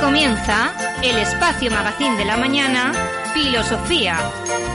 comienza el espacio magazín de la mañana, Filosofía,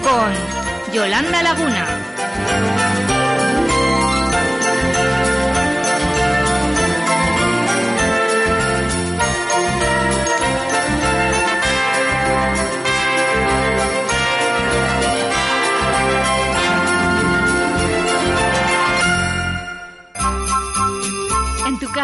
con Yolanda Laguna.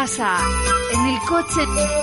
Casa, en el coche,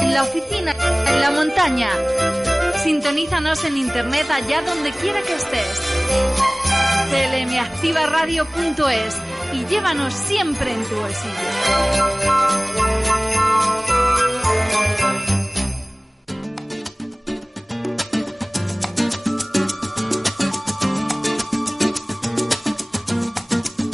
en la oficina, en la montaña. Sintonízanos en internet allá donde quiera que estés. clmactivaradio.es y llévanos siempre en tu bolsillo.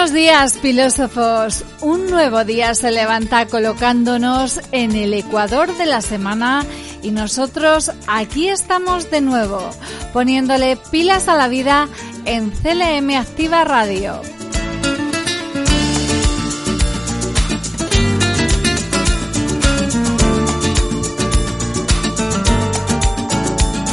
Buenos días, filósofos. Un nuevo día se levanta colocándonos en el ecuador de la semana y nosotros aquí estamos de nuevo, poniéndole pilas a la vida en CLM Activa Radio.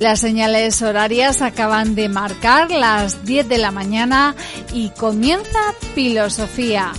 Las señales horarias acaban de marcar las 10 de la mañana y comienza Filosofía.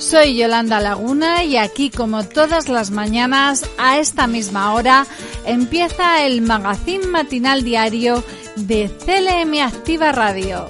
Soy Yolanda Laguna y aquí como todas las mañanas a esta misma hora empieza el magazín matinal diario de CLM Activa Radio.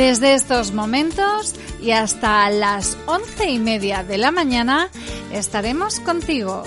Desde estos momentos y hasta las once y media de la mañana estaremos contigo.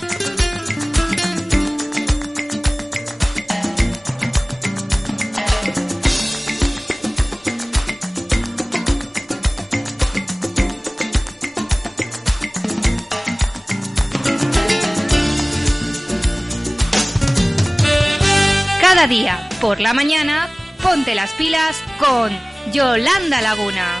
Cada día, por la mañana, ponte las pilas con Yolanda Laguna.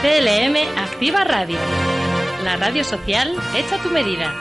CLM Activa Radio. La radio social hecha tu medida.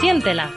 Siéntela.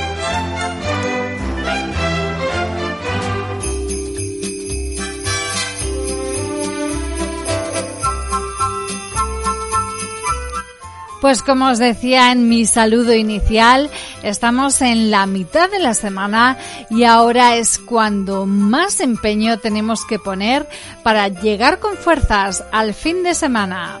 Pues como os decía en mi saludo inicial, estamos en la mitad de la semana y ahora es cuando más empeño tenemos que poner para llegar con fuerzas al fin de semana.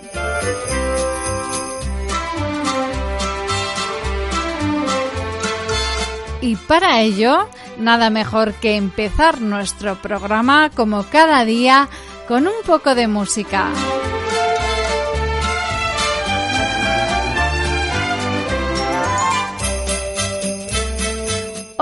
Y para ello, nada mejor que empezar nuestro programa como cada día con un poco de música.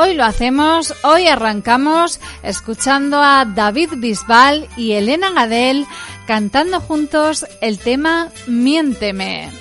Hoy lo hacemos, hoy arrancamos escuchando a David Bisbal y Elena Gadel cantando juntos el tema Miénteme.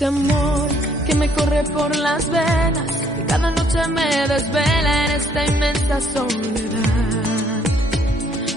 Este amor que me corre por las venas, que cada noche me desvela en esta inmensa soledad.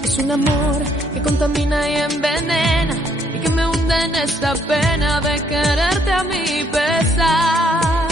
Es un amor que contamina y envenena y que me hunde en esta pena de quererte a mi pesar.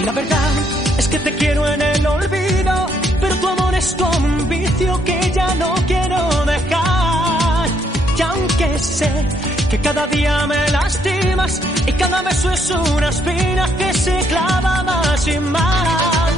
Y la verdad es que te quiero en el olvido, pero tu amor es como un vicio que ya no quiero dejar. Y aunque sé que cada día me lastimas y cada beso es una espina que se clava más y más.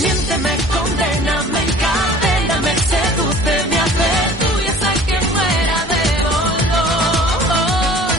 Miénteme, condena, me encadena, me seduce, me hace tuya hasta que muera de dolor.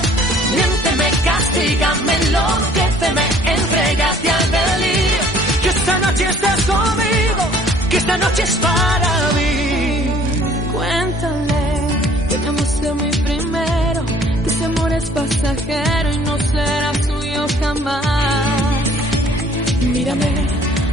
Miénteme, castígame, enloqueceme, entrégate al delirio. Que esta noche estés conmigo, que esta noche es para mí.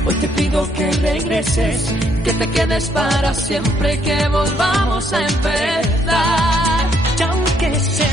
Hoy te pido que regreses, que te quedes para siempre, que volvamos a empezar. Y aunque sé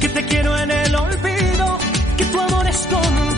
que te quiero en el olvido, que tu amor es como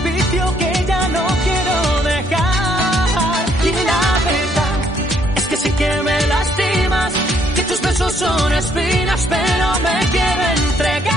que ya no quiero dejar. Y la verdad es que sí que me lastimas, que tus besos son espinas, pero me quiero entregar.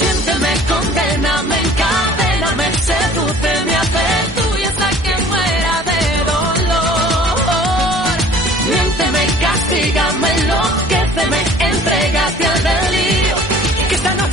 Miénteme, condena, me encadena, me seduce, me hace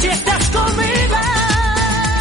noche estás conmigo.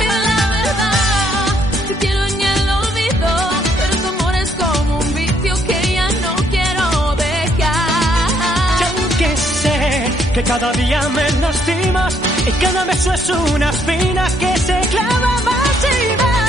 La verdad, te quiero en el olvido, pero tu amor es como un vicio que ya no quiero dejar. Y aunque sé que cada día me lastimas y cada beso es una espina que se clava más y más.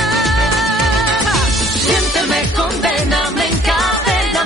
Siénteme, condena, me encadena,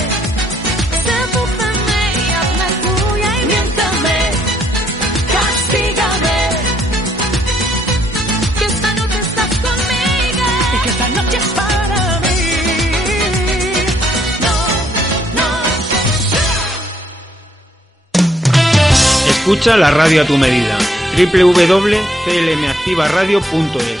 Escucha la radio a tu medida. www.clmactivaradio.es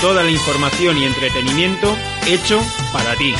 Toda la información y entretenimiento hecho para ti.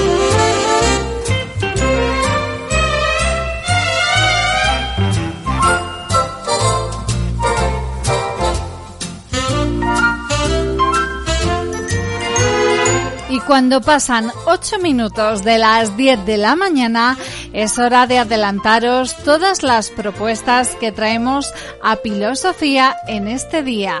Cuando pasan 8 minutos de las 10 de la mañana, es hora de adelantaros todas las propuestas que traemos a Filosofía en este día.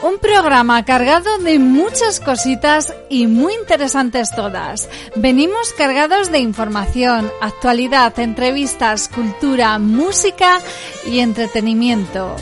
Un programa cargado de muchas cositas y muy interesantes todas. Venimos cargados de información, actualidad, entrevistas, cultura, música y entretenimiento.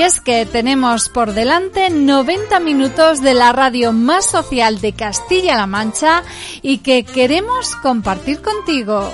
Y es que tenemos por delante 90 minutos de la radio más social de Castilla-La Mancha y que queremos compartir contigo.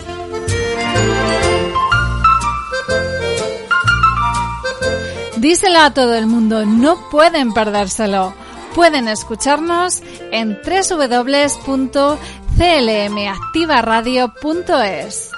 Díselo a todo el mundo, no pueden perdérselo. Pueden escucharnos en www.clmactivaradio.es.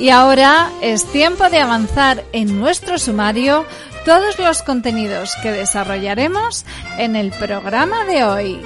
Y ahora es tiempo de avanzar en nuestro sumario todos los contenidos que desarrollaremos en el programa de hoy.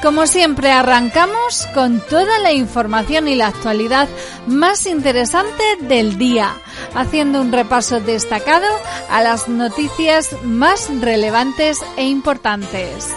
Como siempre arrancamos con toda la información y la actualidad más interesante del día, haciendo un repaso destacado a las noticias más relevantes e importantes.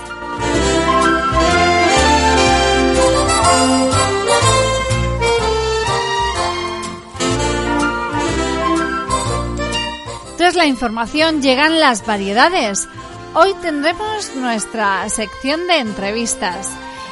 Tras la información llegan las variedades. Hoy tendremos nuestra sección de entrevistas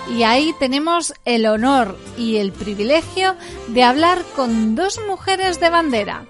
y ahí tenemos el honor y el privilegio de hablar con dos mujeres de bandera.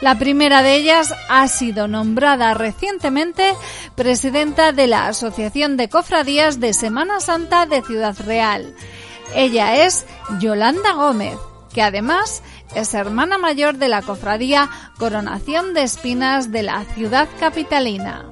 La primera de ellas ha sido nombrada recientemente presidenta de la Asociación de Cofradías de Semana Santa de Ciudad Real. Ella es Yolanda Gómez, que además es hermana mayor de la cofradía Coronación de Espinas de la ciudad capitalina.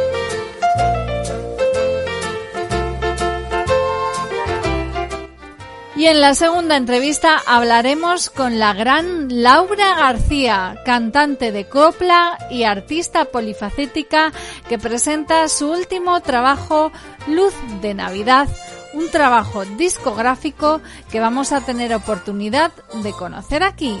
Y en la segunda entrevista hablaremos con la gran Laura García, cantante de copla y artista polifacética que presenta su último trabajo Luz de Navidad, un trabajo discográfico que vamos a tener oportunidad de conocer aquí.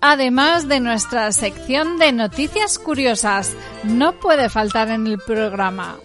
Además de nuestra sección de noticias curiosas, no puede faltar en el programa.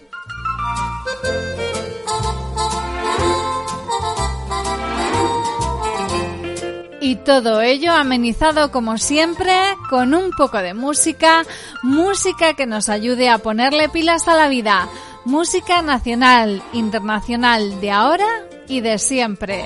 Y todo ello amenizado como siempre con un poco de música, música que nos ayude a ponerle pilas a la vida, música nacional, internacional de ahora y de siempre.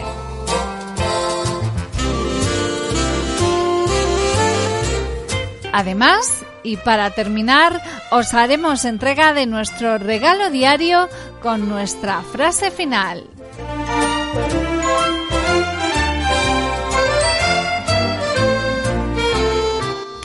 Además, y para terminar, os haremos entrega de nuestro regalo diario con nuestra frase final.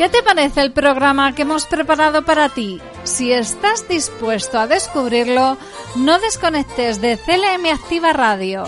¿Qué te parece el programa que hemos preparado para ti? Si estás dispuesto a descubrirlo, no desconectes de CLM Activa Radio.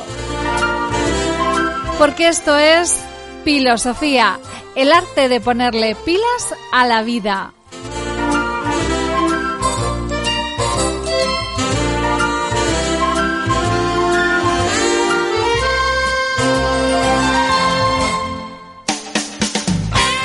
Porque esto es Filosofía, el arte de ponerle pilas a la vida.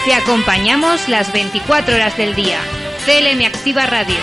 Te acompañamos las 24 horas del día. CLM Activa Radio,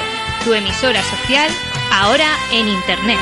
tu emisora social, ahora en Internet.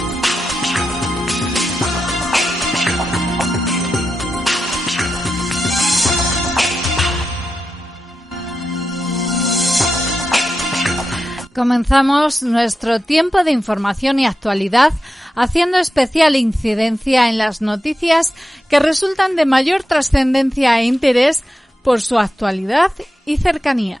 Comenzamos nuestro tiempo de información y actualidad haciendo especial incidencia en las noticias que resultan de mayor trascendencia e interés por su actualidad y cercanía.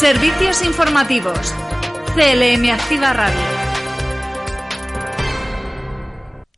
Servicios informativos. CLM Activa Radio.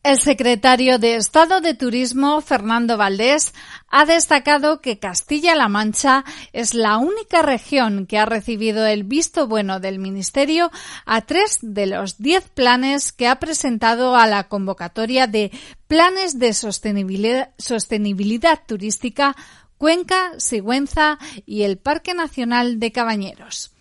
El secretario de Estado de Turismo, Fernando Valdés, ha destacado que Castilla-La Mancha es la única región que ha recibido el visto bueno del Ministerio a tres de los diez planes que ha presentado a la convocatoria de planes de sostenibilidad, sostenibilidad turística Cuenca, Sigüenza y el Parque Nacional de Cabañeros.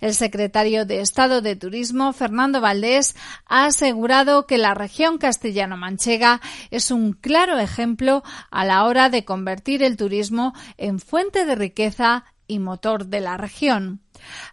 El secretario de Estado de Turismo, Fernando Valdés, ha asegurado que la región castellano-manchega es un claro ejemplo a la hora de convertir el turismo en fuente de riqueza y motor de la región.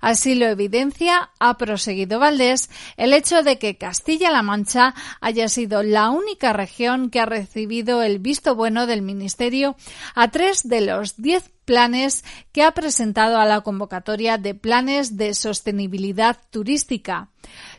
Así lo evidencia, ha proseguido Valdés, el hecho de que Castilla-La Mancha haya sido la única región que ha recibido el visto bueno del Ministerio a tres de los diez planes que ha presentado a la convocatoria de planes de sostenibilidad turística.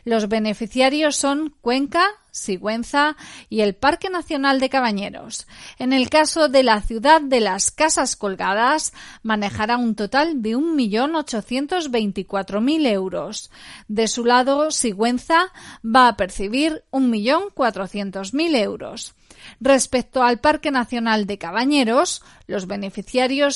Los beneficiarios son Cuenca, Sigüenza y el Parque Nacional de Cabañeros. En el caso de la ciudad de las Casas Colgadas, manejará un total de 1.824.000 euros. De su lado, Sigüenza va a percibir 1.400.000 euros. Respecto al Parque Nacional de Cabañeros, los beneficiarios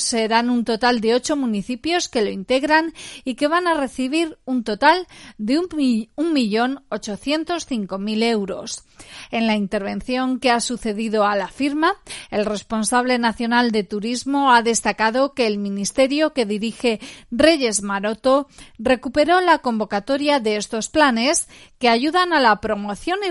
serán un total de ocho municipios que lo integran y que van a recibir un total de un, millón ochocientos cinco mil euros. En la intervención que ha sucedido a la firma, el responsable nacional de turismo ha destacado que el ministerio que dirige Reyes Maroto recuperó la convocatoria de estos planes que ayudan a la promoción y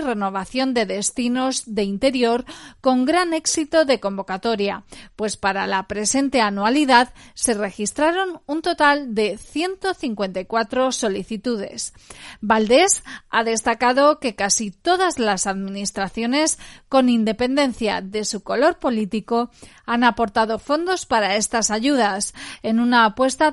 renovación de destinos de interior con gran éxito de convocatoria, pues para la presente anualidad se registraron un total de 154 solicitudes. Valdés ha destacado que casi todas las administraciones, con independencia de su color político, han aportado fondos para estas ayudas en una apuesta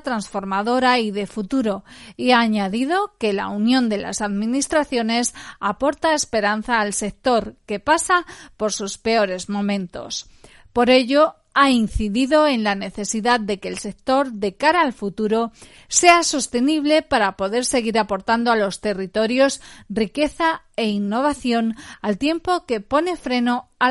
transformadora y de futuro y ha añadido que la unión de las administraciones aporta esperanza al sector que pasa por peores momentos. Por ello, ha incidido en la necesidad de que el sector de cara al futuro sea sostenible para poder seguir aportando a los territorios riqueza e innovación al tiempo que pone freno a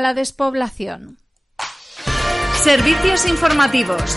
la despoblación. Servicios informativos.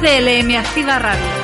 CLM Activa Radio.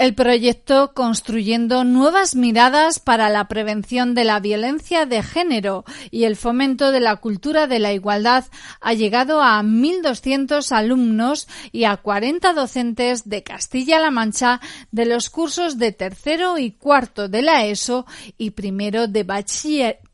El proyecto Construyendo nuevas miradas para la prevención de la violencia de género y el fomento de la cultura de la igualdad ha llegado a 1.200 alumnos y a 40 docentes de Castilla-La Mancha de los cursos de tercero y cuarto de la ESO y primero de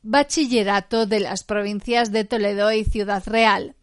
bachillerato de las provincias de Toledo y Ciudad Real.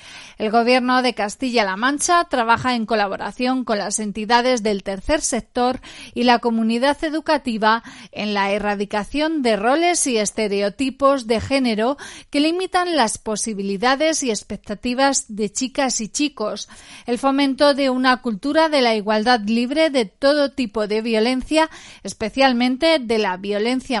El Gobierno de Castilla-La Mancha trabaja en colaboración con las entidades del tercer sector y la comunidad educativa en la erradicación de roles y estereotipos de género que limitan las posibilidades y expectativas de chicas y chicos, el fomento de una cultura de la igualdad libre de todo tipo de violencia, especialmente de la violencia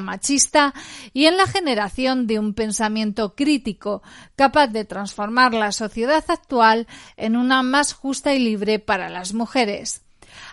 machista, y en la generación de un pensamiento crítico capaz de transformar la sociedad actual en una más justa y libre para las mujeres.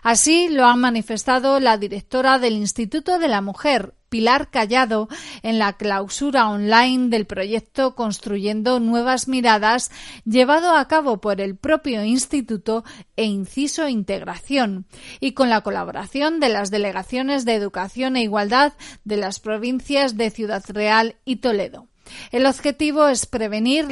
Así lo ha manifestado la directora del Instituto de la Mujer, Pilar Callado, en la clausura online del proyecto Construyendo Nuevas Miradas, llevado a cabo por el propio Instituto e Inciso Integración, y con la colaboración de las delegaciones de Educación e Igualdad de las provincias de Ciudad Real y Toledo. El objetivo es prevenir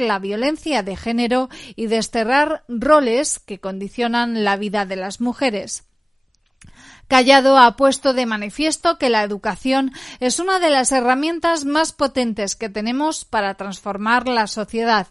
la violencia de género y desterrar roles que condicionan la vida de las mujeres. Callado ha puesto de manifiesto que la educación es una de las herramientas más potentes que tenemos para transformar la sociedad.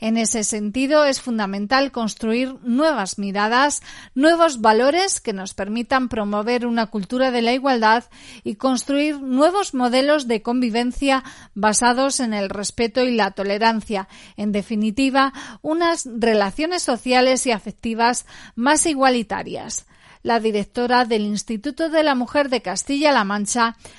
En ese sentido, es fundamental construir nuevas miradas, nuevos valores que nos permitan promover una cultura de la igualdad y construir nuevos modelos de convivencia basados en el respeto y la tolerancia. En definitiva, unas relaciones sociales y afectivas más igualitarias la directora del Instituto de la Mujer de Castilla-La Mancha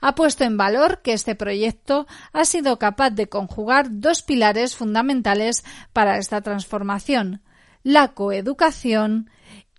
ha puesto en valor que este proyecto ha sido capaz de conjugar dos pilares fundamentales para esta transformación, la coeducación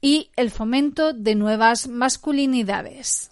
y el fomento de nuevas masculinidades.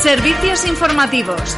Servicios informativos.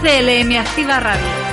CLM Activa Radio.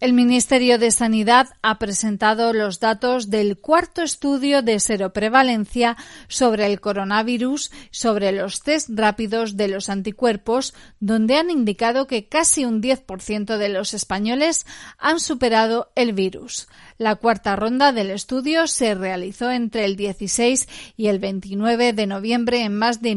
El Ministerio de Sanidad ha presentado los datos del cuarto estudio de seroprevalencia sobre el coronavirus, sobre los test rápidos de los anticuerpos, donde han indicado que casi un 10% de los españoles han superado el virus. La cuarta ronda del estudio se realizó entre el 16 y el 29 de noviembre en más de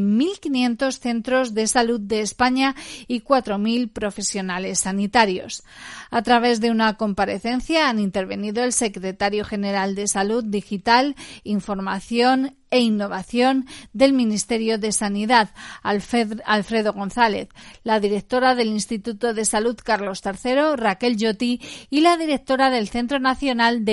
1.500 centros de salud de España y 4.000 profesionales sanitarios. A través de una comparecencia han intervenido el secretario general de Salud Digital, Información e Innovación del Ministerio de Sanidad, Alfredo González, la directora del Instituto de Salud Carlos III, Raquel Lloti, y la directora del Centro Nacional de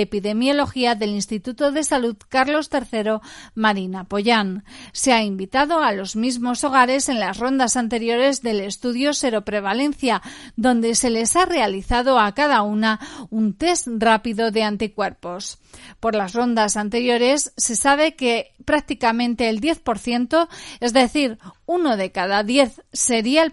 Epidemiología del Instituto de Salud Carlos III, Marina Pollán. Se ha invitado a los mismos hogares en las rondas anteriores del estudio Seroprevalencia, donde se les ha realizado a cada una un test rápido de anticuerpos. Por las rondas anteriores se sabe que prácticamente el 10%, es decir, uno de cada diez sería el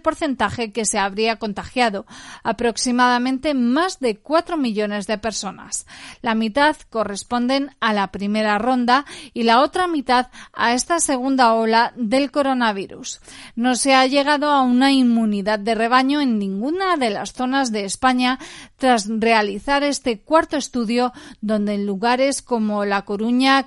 porcentaje que se habría contagiado, aproximadamente más de cuatro millones de personas. La mitad corresponden a la primera ronda y la otra mitad a esta segunda ola del coronavirus. No se ha llegado a una inmunidad de rebaño en ninguna de las zonas de España tras realizar este cuarto estudio donde en lugares como La Coruña,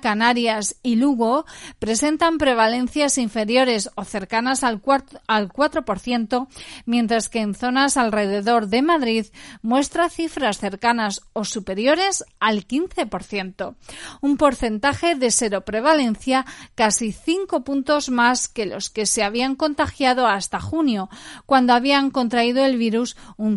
Canarias y Lugo presentan prevalencias inferiores o cercanas al, al 4%, mientras que en zonas alrededor de Madrid muestra cifras cercanas o superiores al 15%, un porcentaje de seroprevalencia casi 5 puntos más que los que se habían contagiado hasta junio, cuando habían contraído el virus un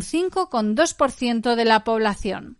5,2% de la población.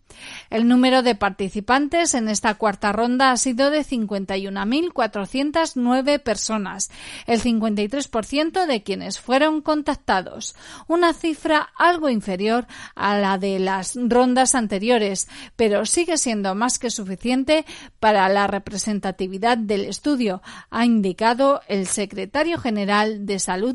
El número de participantes en esta cuarta ronda ha sido de 51.409 personas, el 53% de quienes fueron contactados, una cifra algo inferior a la de las rondas anteriores, pero sigue siendo más que suficiente para la representatividad del estudio, ha indicado el secretario general de Salud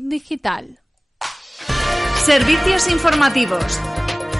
Digital. Servicios informativos.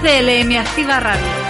CLM Activa Radio.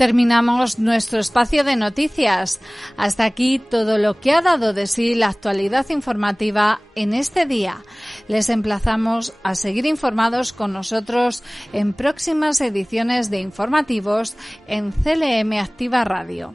Terminamos nuestro espacio de noticias. Hasta aquí todo lo que ha dado de sí la actualidad informativa en este día. Les emplazamos a seguir informados con nosotros en próximas ediciones de informativos en CLM Activa Radio.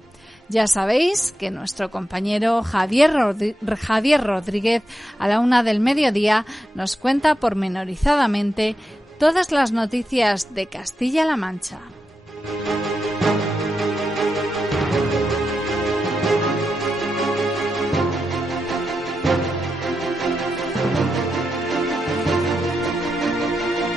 Ya sabéis que nuestro compañero Javier, Rodríguez a la una del mediodía nos cuenta pormenorizadamente todas las noticias de Castilla-La Mancha.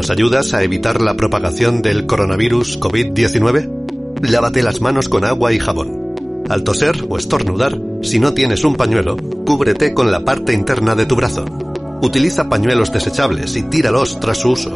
¿Nos ayudas a evitar la propagación del coronavirus COVID-19? Lávate las manos con agua y jabón. Al toser o estornudar, si no tienes un pañuelo, cúbrete con la parte interna de tu brazo. Utiliza pañuelos desechables y tíralos tras su uso.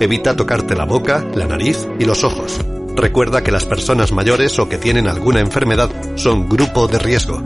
Evita tocarte la boca, la nariz y los ojos. Recuerda que las personas mayores o que tienen alguna enfermedad son grupo de riesgo.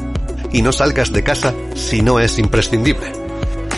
Y no salgas de casa si no es imprescindible.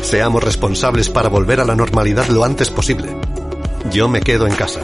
Seamos responsables para volver a la normalidad lo antes posible. Yo me quedo en casa.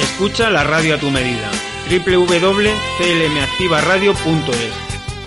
Escucha la radio a tu medida. www.clmactivaradio.es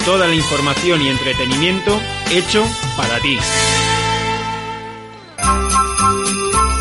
Toda la información y entretenimiento hecho para ti.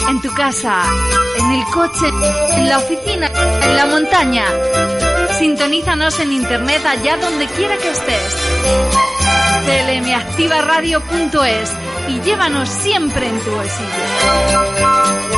En tu casa, en el coche, en la oficina, en la montaña. Sintonízanos en internet allá donde quiera que estés clmactivaradio.es y llévanos siempre en tu bolsillo.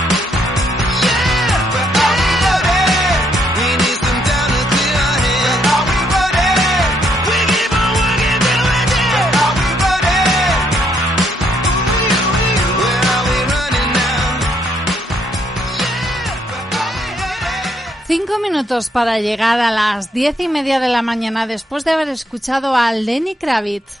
Cinco minutos para llegar a las diez y media de la mañana después de haber escuchado a Lenny Kravitz.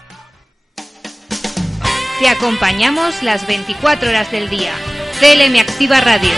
Te acompañamos las 24 horas del día. CLM Activa Radio,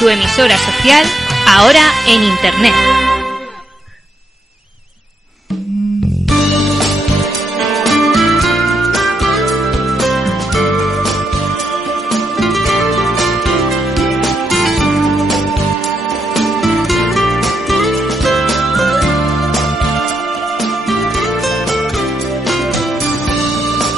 tu emisora social, ahora en Internet.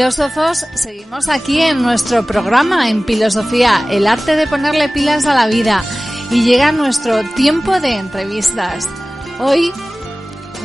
Filósofos, seguimos aquí en nuestro programa en Filosofía, el arte de ponerle pilas a la vida. Y llega nuestro tiempo de entrevistas. Hoy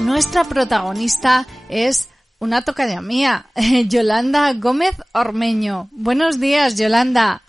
nuestra protagonista es una tocaya mía, Yolanda Gómez Ormeño. Buenos días, Yolanda.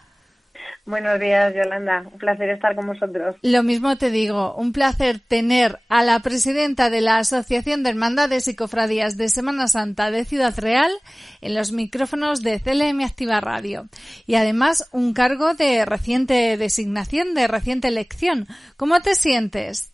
Buenos días, Yolanda. Un placer estar con vosotros. Lo mismo te digo, un placer tener a la presidenta de la Asociación de Hermandades y Cofradías de Semana Santa de Ciudad Real en los micrófonos de CLM Activa Radio. Y además un cargo de reciente designación, de reciente elección. ¿Cómo te sientes?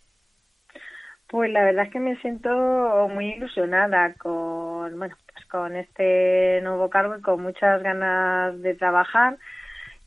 Pues la verdad es que me siento muy ilusionada con, bueno, pues con este nuevo cargo y con muchas ganas de trabajar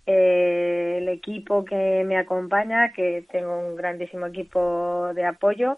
eh, el equipo que me acompaña, que tengo un grandísimo equipo de apoyo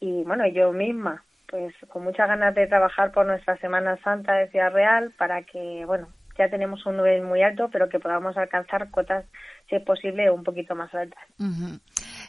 y bueno, yo misma, pues con muchas ganas de trabajar por nuestra Semana Santa de Ciudad Real para que, bueno, ya tenemos un nivel muy alto, pero que podamos alcanzar cotas, si es posible, un poquito más altas.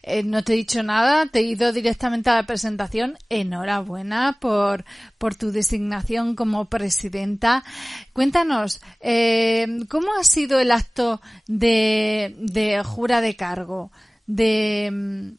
Eh, no te he dicho nada, te he ido directamente a la presentación. Enhorabuena por, por tu designación como presidenta. Cuéntanos, eh, ¿cómo ha sido el acto de, de jura de cargo? De, mm,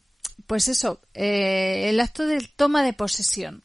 pues eso, eh, el acto de toma de posesión.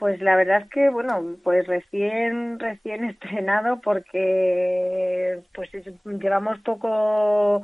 Pues la verdad es que, bueno, pues recién, recién estrenado porque pues llevamos poco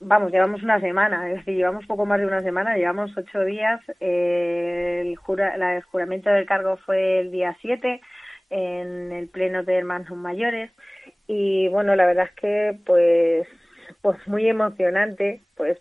vamos, llevamos una semana, es decir, llevamos poco más de una semana, llevamos ocho días. Eh, el, jura, el juramento del cargo fue el día 7 en el pleno de hermanos mayores y bueno, la verdad es que pues pues muy emocionante, pues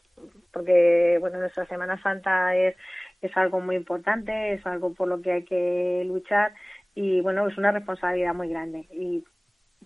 porque bueno, nuestra Semana Santa es es algo muy importante, es algo por lo que hay que luchar y bueno, es una responsabilidad muy grande y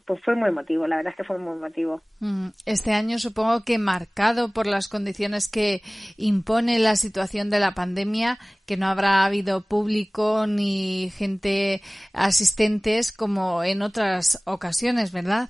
pues fue muy emotivo, la verdad es que fue muy emotivo. Mm, este año supongo que marcado por las condiciones que impone la situación de la pandemia, que no habrá habido público ni gente asistentes como en otras ocasiones, ¿verdad?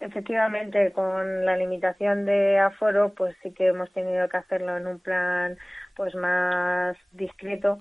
Efectivamente, con la limitación de aforo, pues sí que hemos tenido que hacerlo en un plan pues más discreto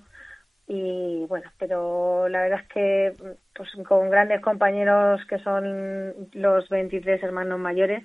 y bueno, pero la verdad es que pues con grandes compañeros que son los 23 hermanos mayores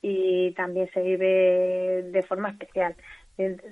y también se vive de forma especial.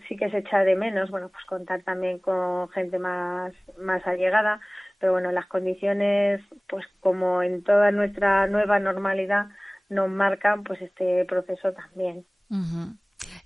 Sí que se echa de menos, bueno, pues contar también con gente más, más allegada, pero bueno, las condiciones, pues como en toda nuestra nueva normalidad, nos marcan pues este proceso también.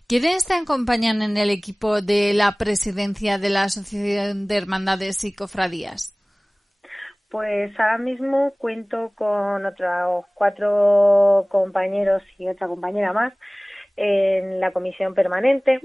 ¿Quiénes te acompañan en el equipo de la presidencia de la Asociación de Hermandades y Cofradías? Pues ahora mismo cuento con otros cuatro compañeros y otra compañera más en la comisión permanente.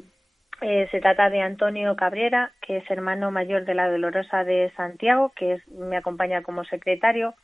Eh, se trata de Antonio Cabrera, que es hermano mayor de la Dolorosa de Santiago, que me acompaña como secretario.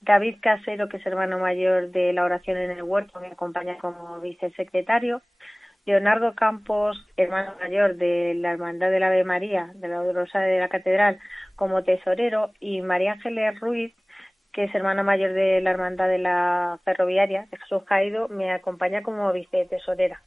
David Casero, que es hermano mayor de la oración en el huerto, me acompaña como vicesecretario. Leonardo Campos, hermano mayor de la Hermandad de la Ave María, de la Dolorosa de la Catedral, como tesorero, y María Ángeles Ruiz, que es hermana mayor de la Hermandad de la Ferroviaria, de Jesús Caído, me acompaña como vicetesorera.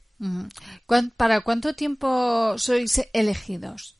¿Para cuánto tiempo sois elegidos?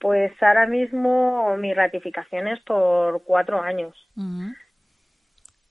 Pues ahora mismo mi ratificación es por cuatro años.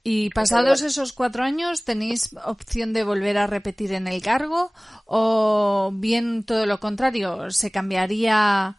¿Y pasados esos cuatro años tenéis opción de volver a repetir en el cargo o bien todo lo contrario, se cambiaría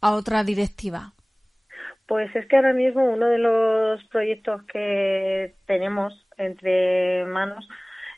a otra directiva? Pues es que ahora mismo uno de los proyectos que tenemos entre manos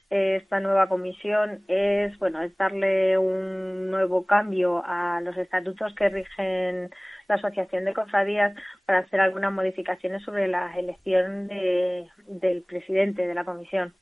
esta nueva comisión es bueno es darle un nuevo cambio a los estatutos que rigen la Asociación de Cofradías para hacer algunas modificaciones sobre la elección de, del presidente de la comisión.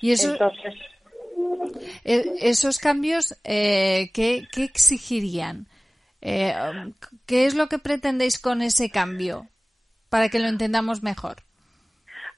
Y eso, E, ¿Esos cambios eh, ¿qué, exigirían? Eh, ¿Qué es lo que pretendéis con ese cambio? Para que lo entendamos mejor.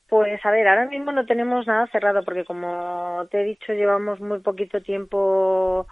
Pues a ver, ahora mismo no tenemos nada cerrado porque como te he dicho llevamos muy poquito tiempo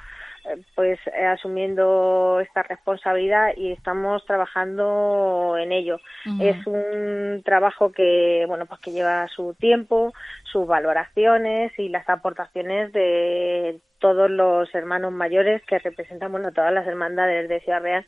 pues eh, asumiendo esta responsabilidad y estamos trabajando en ello. Es un trabajo que bueno pues que lleva su tiempo, sus valoraciones y las aportaciones de todos los hermanos mayores que representan bueno todas las hermandades de Ciudad Real.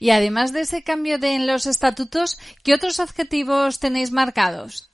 Y además de ese cambio de en los estatutos, ¿qué otros objetivos tenéis marcados?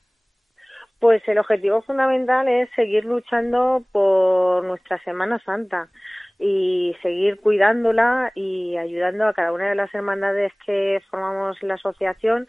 Pues el objetivo fundamental es seguir luchando por nuestra Semana Santa y seguir cuidándola y ayudando a cada una de las hermandades que formamos la asociación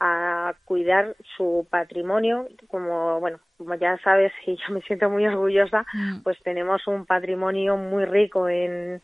a cuidar su patrimonio como bueno como ya sabes y yo me siento muy orgullosa mm. pues tenemos un patrimonio muy rico en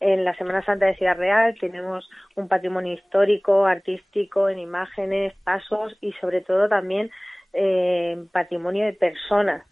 en la Semana Santa de Ciudad Real tenemos un patrimonio histórico, artístico, en imágenes, pasos y sobre todo también eh, patrimonio de personas.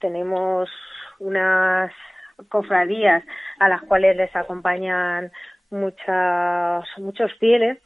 Tenemos unas cofradías a las cuales les acompañan muchas, muchos fieles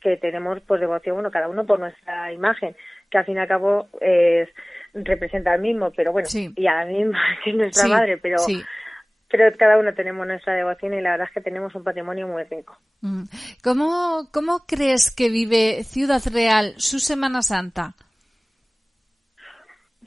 que tenemos pues devoción, bueno, cada uno por nuestra imagen, que al fin y al cabo es, representa al mismo, pero bueno, y a la misma que es nuestra madre, pero pero cada uno tenemos nuestra devoción y la verdad es que tenemos un patrimonio muy rico. Mm. ¿Cómo, cómo crees que vive Ciudad Real su Semana Santa?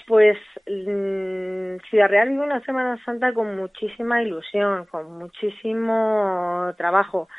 Pues mm, Ciudad Real vive una Semana Santa con muchísima ilusión, con muchísimo trabajo.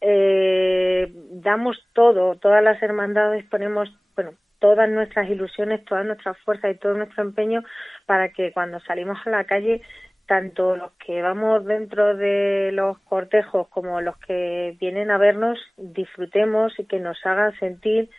Eh, damos todo, todas las hermandades ponemos, bueno, todas nuestras ilusiones, todas nuestras fuerzas y todo nuestro empeño para que cuando salimos a la calle, tanto los que vamos dentro de los cortejos como los que vienen a vernos, disfrutemos y que nos hagan sentir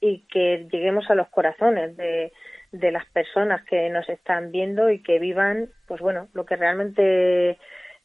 y que lleguemos a los corazones de, de las personas que nos están viendo y que vivan, pues bueno, lo que realmente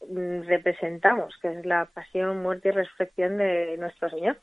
mm, representamos, que es la pasión, muerte y resurrección de nuestro Señor.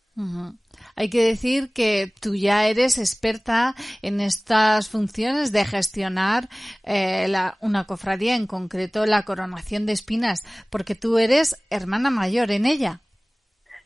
Hay que decir que tú ya eres experta en estas funciones de gestionar eh, la, una cofradía, en concreto la coronación de espinas, porque tú eres hermana mayor en ella.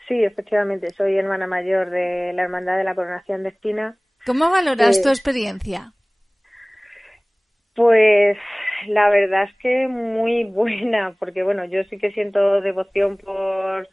Sí, efectivamente, soy hermana mayor de la Hermandad de la Coronación de Espinas. ¿Cómo valoras tu experiencia? Pues la verdad es que muy buena, porque bueno, yo sí que siento devoción por,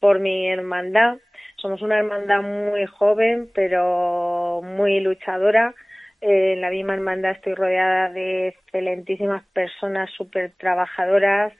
por mi hermandad. Somos una hermandad muy joven, pero muy luchadora. Eh, en la misma hermandad estoy rodeada de excelentísimas personas súper trabajadoras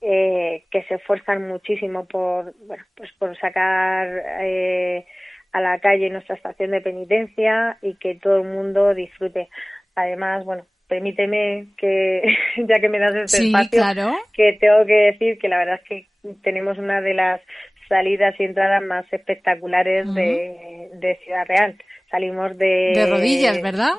eh, que se esfuerzan muchísimo por, bueno, pues por sacar eh, a la calle nuestra estación de penitencia y que todo el mundo disfrute. Además, bueno, permíteme que, ya que me das este espacio, que tengo que decir que la verdad es que tenemos una de las salidas y entradas más espectaculares de, de, Ciudad Real. Salimos de... De rodillas, ¿verdad?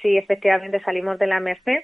Sí, efectivamente salimos de la Merced.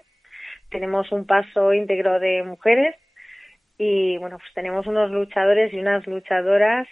Tenemos un paso íntegro de mujeres y bueno, pues tenemos unos luchadores y unas luchadoras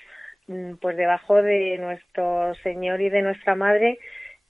mm, pues debajo de nuestro Señor y de nuestra Madre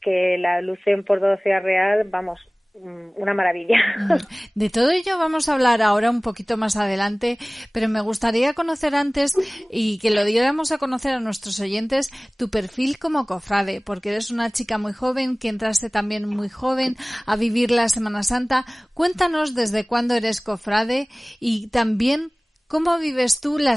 que la lucen por todo Ciudad Real, vamos, una maravilla. Mm. De todo ello vamos a hablar ahora un poquito más adelante, pero me gustaría conocer antes y que lo diéramos a conocer a nuestros oyentes tu perfil como cofrade, porque eres una chica muy joven que entraste también muy joven a vivir la Semana Santa. Cuéntanos desde cuándo eres cofrade y también cómo vives tú la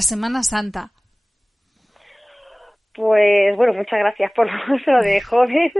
Semana Santa. Pues bueno, muchas gracias por lo de joven.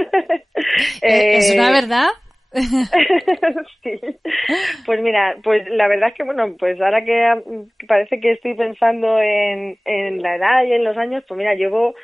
Eh, ¿Es una verdad? Pues mira, pues la verdad es que bueno, pues ahora que parece que estoy pensando en, en la edad y en los años, pues mira, llevo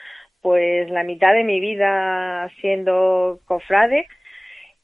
pues la mitad de mi vida siendo cofrade.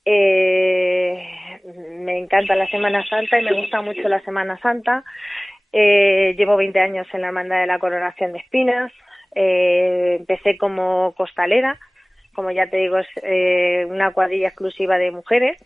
Eh, me encanta la Semana Santa y me gusta mucho la Semana Santa. Eh, llevo 20 años en la Hermandad de la Coronación de Espinas. Eh, empecé como costalera como ya te digo, es eh, una cuadrilla exclusiva de mujeres,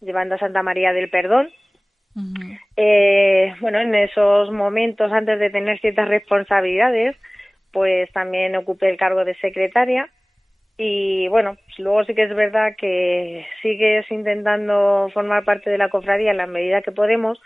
llevando a Santa María del Perdón. eh, bueno, en esos momentos, antes de tener ciertas responsabilidades, pues también ocupé el cargo de secretaria. Y bueno, pues luego sí que es verdad que sigues intentando formar parte de la cofradía en la medida que podemos,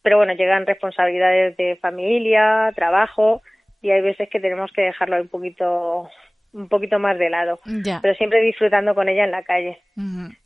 pero bueno, llegan responsabilidades de familia, trabajo y hay veces que tenemos que dejarlo un poquito un poquito más de lado, pero siempre disfrutando con ella en la calle.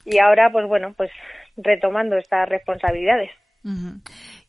Y ahora, pues bueno, pues retomando estas responsabilidades.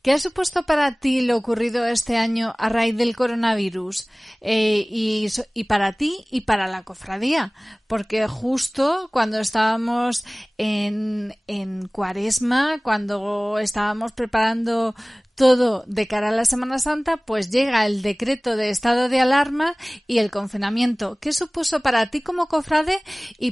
¿Qué ha supuesto para ti lo ocurrido este año a raíz del coronavirus? Eh, y, y, para ti y para la cofradía. Porque justo cuando estábamos en, en cuaresma, cuando estábamos preparando todo de cara a la Semana Santa, pues llega el decreto de estado de alarma y el confinamiento. ¿Qué supuso para ti como cofrade y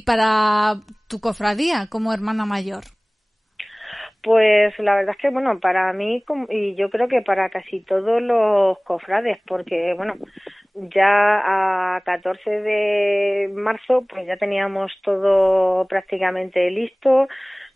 para tu cofradía como hermana mayor? Pues la verdad es que, bueno, para mí y yo creo que para casi todos los cofrades, porque, bueno, ya a 14 de marzo pues ya teníamos todo prácticamente listo,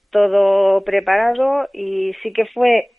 todo preparado y sí que fue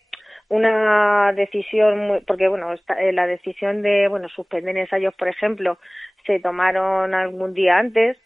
una decisión muy, porque bueno, eh, la decisión de, bueno, suspender ensayos, por ejemplo, se tomaron algún día antes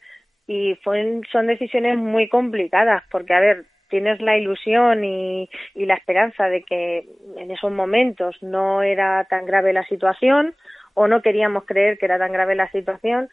y fue, son decisiones muy complicadas porque, a ver, tienes la ilusión y, y la esperanza de que en esos momentos no era tan grave la situación o no queríamos creer que era tan grave la situación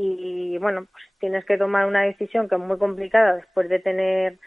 y bueno, pues tienes que tomar una decisión que es muy complicada después de tener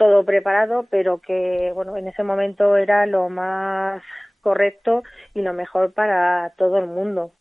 todo preparado, pero que bueno, en ese momento era lo más correcto y lo mejor para todo el mundo.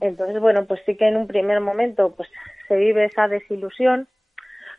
Entonces, bueno, pues sí que en un primer momento pues se vive esa desilusión,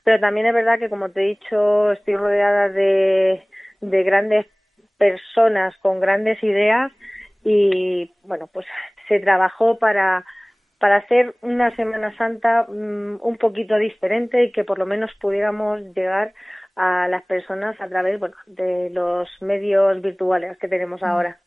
pero también es verdad que, como te he dicho, estoy rodeada de, de grandes personas con grandes ideas y, bueno, pues se trabajó para, para hacer una Semana Santa mm, un poquito diferente y que por lo menos pudiéramos llegar a las personas a través bueno, de los medios virtuales que tenemos ahora.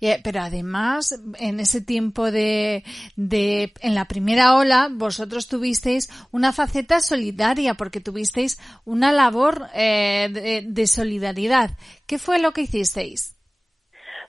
Eh, pero además, en ese tiempo de, de, en la primera ola, vosotros tuvisteis una faceta solidaria, porque tuvisteis una labor eh, de, de solidaridad. ¿Qué fue lo que hicisteis?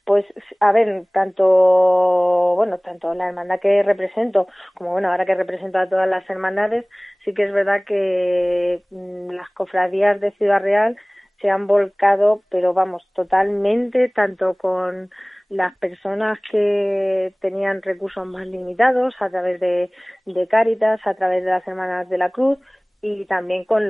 Pues, a ver, tanto, bueno, tanto la hermandad que represento, como bueno, ahora que represento a todas las hermandades, sí que es verdad que mm, las cofradías de Ciudad Real se han volcado, pero vamos, totalmente, tanto con las personas que tenían recursos más limitados a través de, de Cáritas, a través de las Hermanas de la Cruz y también con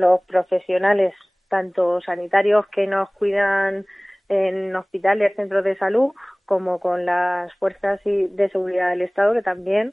los profesionales, tanto sanitarios que nos cuidan en hospitales, centros de salud, como con las fuerzas de seguridad del Estado que también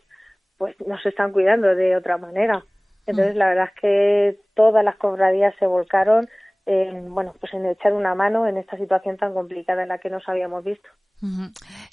pues nos están cuidando de otra manera. Entonces, la verdad es que todas las cofradías se volcaron en, bueno, pues en echar una mano en esta situación tan complicada en la que nos habíamos visto.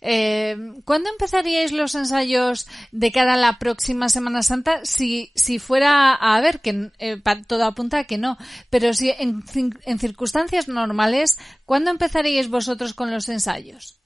eh, ¿Cuándo empezaríais los ensayos de cara a la próxima Semana Santa? Si, si fuera a ver, que eh, todo apunta a que no, pero si en, en circunstancias normales, ¿cuándo empezaríais vosotros con los ensayos?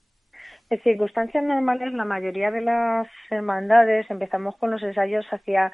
En circunstancias normales, la mayoría de las hermandades empezamos con los ensayos hacia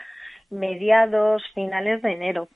mediados, finales de enero.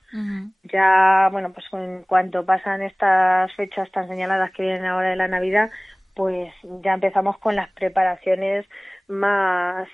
Ya, bueno, pues en cuanto pasan estas fechas tan señaladas que vienen ahora de la Navidad, pues ya empezamos con las preparaciones más,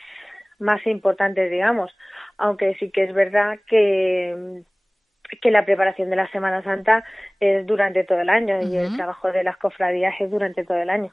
más importantes, digamos. Aunque sí que es verdad que que la preparación de la Semana Santa es durante todo el año y el trabajo de las cofradías es durante todo el año.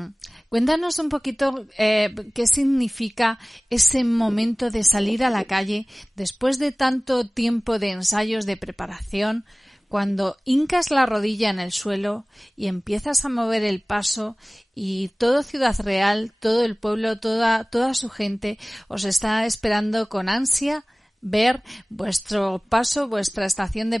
Cuéntanos un poquito eh, qué significa ese momento de salir a la calle después de tanto tiempo de ensayos de preparación, cuando hincas la rodilla en el suelo y empiezas a mover el paso y todo Ciudad Real, todo el pueblo, toda, toda su gente os está esperando con ansia ver vuestro paso, vuestra estación de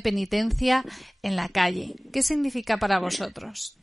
penitencia en la calle. ¿Qué significa para vosotros?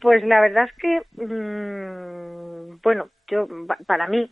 Pues la verdad es que, mmm, bueno, yo, para mí,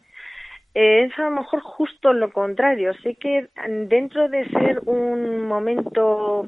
es a lo mejor justo lo contrario. Sé que dentro de ser un momento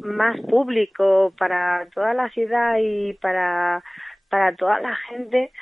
más público para toda la ciudad y para, para toda la gente,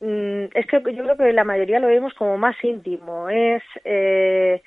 mm, es que yo creo que la mayoría lo vemos como más íntimo. Es, eh,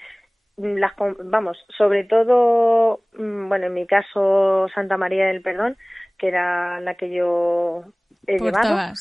las, vamos, sobre todo, mm, bueno, en mi caso, Santa María del Perdón, que era la que yo he llevado,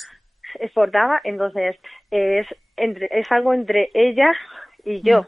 exportaba, entonces es entre, es algo entre ella y yo. Mm.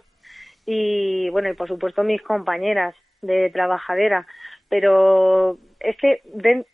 Y bueno, y por supuesto mis compañeras de trabajadera, pero es que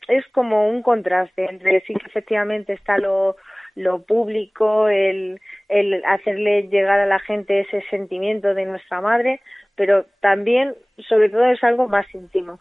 es como un contraste entre sí que efectivamente está lo, lo público, el, el hacerle llegar a la gente ese sentimiento de nuestra madre, pero también, sobre todo, es algo más íntimo.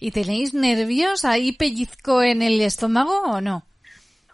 ¿Y tenéis nervios ahí pellizco en el estómago o no?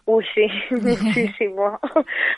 Uy, sí, muchísimo,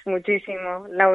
muchísimo. La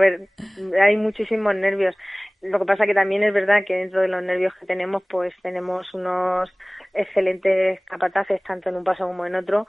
hay muchísimos nervios. Lo que pasa que también es verdad que dentro de los nervios que tenemos, pues tenemos unos excelentes capataces tanto en un paso como en otro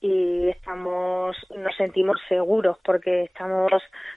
y estamos nos sentimos seguros porque estamos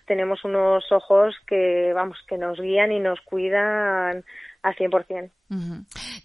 tenemos unos ojos que vamos que nos guían y nos cuidan al 100%.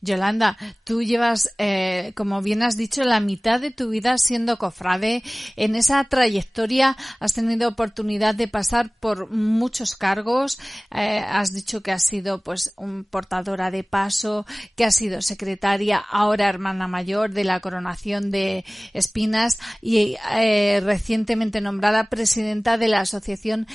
Yolanda, tú llevas, eh, como bien has dicho, la mitad de tu vida siendo cofrade. En esa trayectoria has tenido oportunidad de pasar por muchos cargos. Eh, has dicho que has sido, pues, un portadora de paso, que has sido secretaria, ahora hermana mayor de la coronación de Espinas y eh, recientemente nombrada presidenta de la Asociación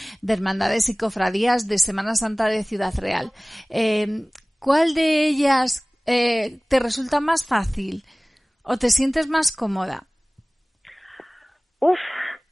de Hermandades y Cofradías de Semana Santa de Ciudad Real. ¿Cuál de ellas eh, te resulta más fácil o te sientes más cómoda? Uf,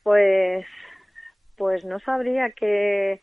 pues, pues no sabría qué,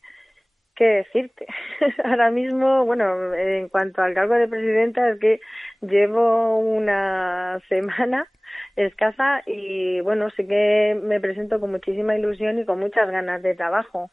qué decirte. Ahora mismo, bueno, en cuanto al cargo de presidenta, es que llevo una semana escasa y bueno, sí que me presento con muchísima ilusión y con muchas ganas de trabajo.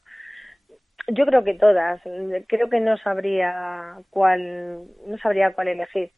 Yo creo que todas. Creo que no sabría cuál, no sabría cuál elegir.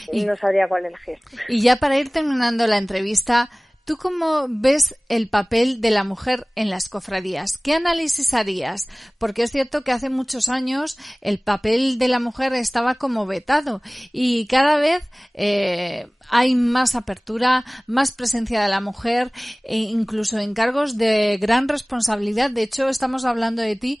Y no sabría cuál elegir. Y ya para ir terminando la entrevista, ¿Tú cómo ves el papel de la mujer en las cofradías? ¿Qué análisis harías? Porque es cierto que hace muchos años el papel de la mujer estaba como vetado y cada vez eh, hay más apertura, más presencia de la mujer, e incluso en cargos de gran responsabilidad. De hecho, estamos hablando de ti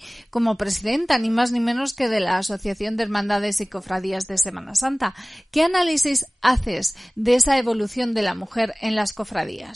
como presidenta, ni más ni menos que de la Asociación de Hermandades y Cofradías de Semana Santa. ¿Qué análisis haces de esa evolución de la mujer en las cofradías?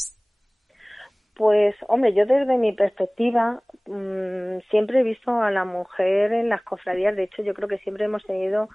Pues, hombre, yo desde mi perspectiva mm, siempre he visto a la mujer en las cofradías. De hecho, yo creo que siempre hemos tenido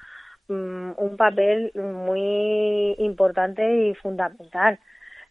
Mm, un papel muy importante y fundamental.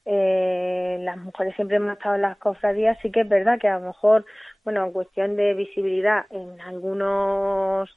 Eh, las mujeres siempre hemos estado en las cofradías, sí que es verdad que a lo mejor, bueno, en cuestión de visibilidad en algunos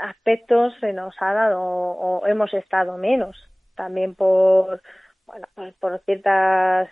aspectos se nos ha dado o, hemos estado menos, también por, bueno, pues por ciertas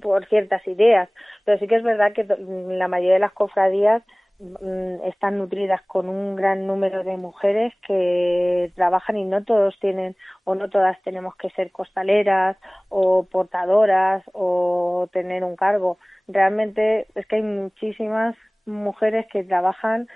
por ciertas ideas, pero sí que es verdad que la mayoría de las cofradías Mm, están nutridas con un gran número de mujeres que trabajan y no todos tienen o no todas tenemos que ser costaleras o portadoras o tener un cargo. Realmente es que hay muchísimas mujeres que trabajan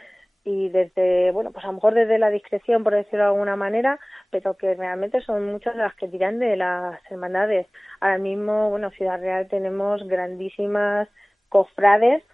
y desde, bueno, pues a lo mejor desde la discreción, por decirlo de alguna manera, pero que realmente son muchas las que tiran de las hermandades. Ahora mismo, bueno, Ciudad Real tenemos grandísimas cofrades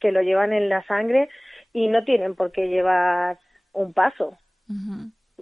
que lo llevan en la sangre y no tienen por qué llevar un paso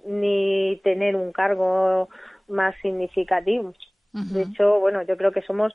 ni tener un cargo más significativo. De hecho, bueno, yo creo que somos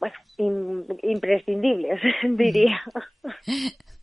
bueno, imprescindibles, diría.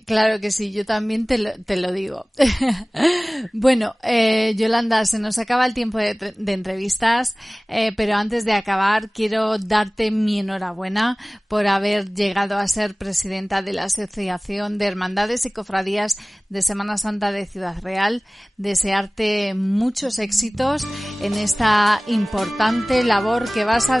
claro que sí, yo también te lo, te lo digo. bueno, eh, Yolanda, se nos acaba el tiempo de, entrevistas, eh, pero antes de acabar quiero darte mi enhorabuena por haber llegado a ser presidenta de la Asociación de Hermandades y Cofradías de Semana Santa de Ciudad Real. Desearte muchos éxitos en esta importante labor que vas a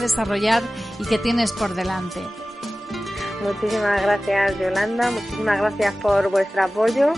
desarrollar y que tienes por delante. Muchísimas gracias Yolanda, muchísimas gracias por vuestro apoyo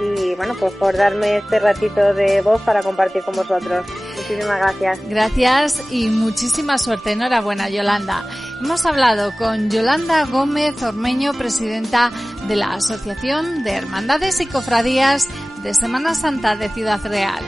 y bueno, pues por darme este ratito de voz para compartir con vosotros. Muchísimas gracias. Gracias y muchísima suerte. Enhorabuena, Yolanda. Hemos hablado con Yolanda Gómez Ormeño, presidenta de la Asociación de Hermandades y Cofradías de Semana Santa de Ciudad Real.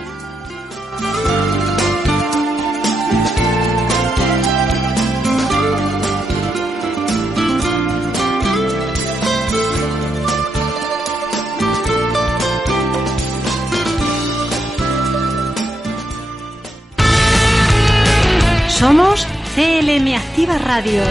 CLM Activa Radio,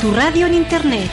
tu radio en Internet.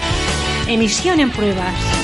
Emisión en pruebas.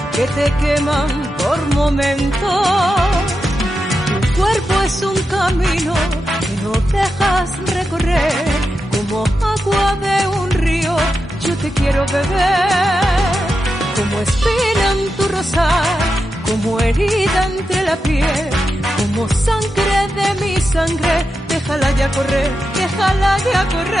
Déjala ya correr, déjala ya correr.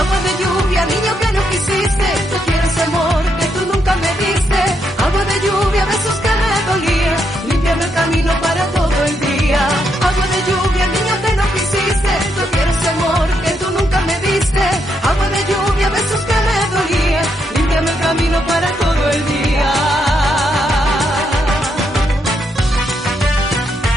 Agua de lluvia, niño que no quisiste, yo quiero ese amor que tú nunca me diste. Agua de lluvia, besos que me dolían, limpiando el camino para todo el día. Agua de lluvia,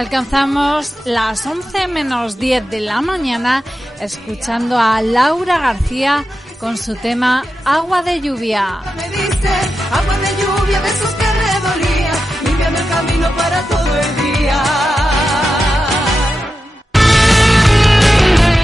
Alcanzamos las 11 menos 10 de la mañana escuchando a Laura García con su tema Agua de lluvia. me diste agua de lluvia, besos que me dolían, limpiame el camino para todo el día.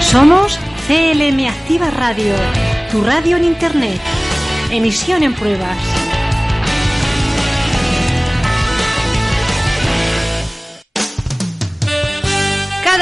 Somos CLM Activa Radio, tu radio en Internet. Emisión en pruebas.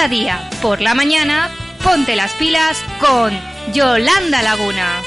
Día, por la mañana, ponte las pilas con Yolanda Laguna.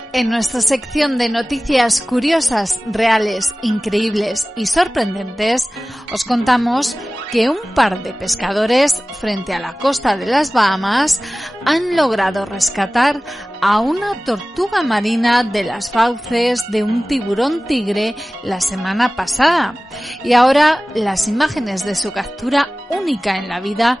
En nuestra sección de noticias curiosas, reales, increíbles y sorprendentes, os contamos que un par de pescadores frente a la costa de las Bahamas han logrado rescatar a una tortuga marina de las fauces de un tiburón tigre la semana pasada. Y ahora las imágenes de su captura única en la vida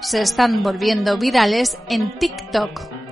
se están volviendo virales en TikTok.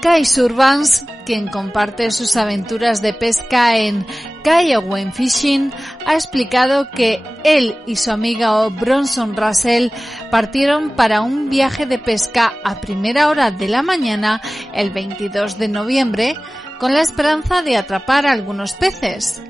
Kai Survans, quien comparte sus aventuras de pesca en Kayawen Fishing, ha explicado que él y su amiga Bronson Russell partieron para un viaje de pesca a primera hora de la mañana el 22 de noviembre con la esperanza de atrapar algunos peces.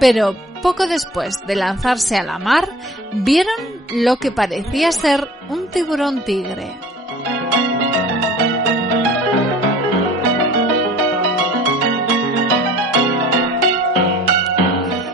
Pero poco después de lanzarse a la mar, vieron lo que parecía ser un tiburón tigre.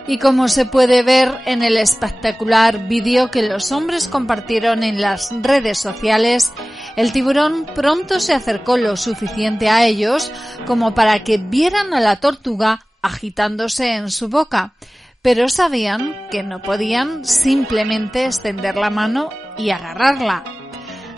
Y como se puede ver en el espectacular vídeo que los hombres compartieron en las redes sociales, el tiburón pronto se acercó lo suficiente a ellos como para que vieran a la tortuga agitándose en su boca, pero sabían que no podían simplemente extender la mano y agarrarla.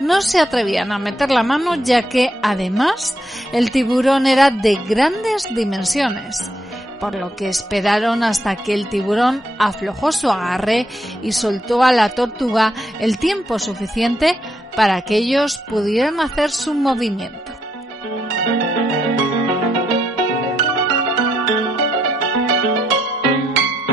No se atrevían a meter la mano ya que, además, el tiburón era de grandes dimensiones por lo que esperaron hasta que el tiburón aflojó su agarre y soltó a la tortuga el tiempo suficiente para que ellos pudieran hacer su movimiento.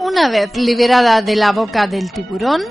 Una vez liberada de la boca del tiburón,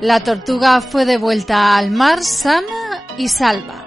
la tortuga fue devuelta al mar sana y salva.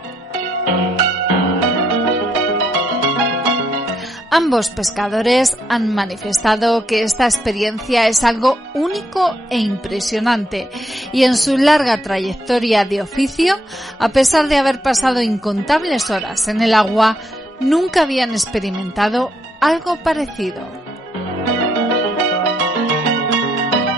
Ambos pescadores han manifestado que esta experiencia es algo único e impresionante y en su larga trayectoria de oficio, a pesar de haber pasado incontables horas en el agua, nunca habían experimentado algo parecido.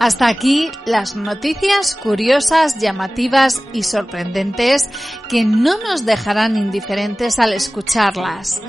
Hasta aquí las noticias curiosas, llamativas y sorprendentes que no nos dejarán indiferentes al escucharlas.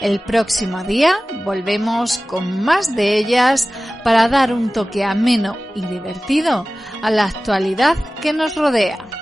El próximo día volvemos con más de ellas para dar un toque ameno y divertido a la actualidad que nos rodea.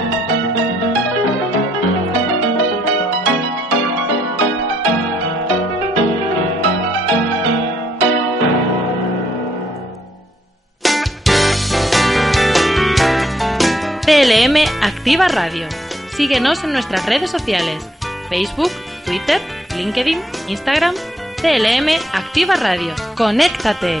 Activa Radio. Síguenos en nuestras redes sociales: Facebook, Twitter, LinkedIn, Instagram. CLM Activa Radio. ¡Conéctate!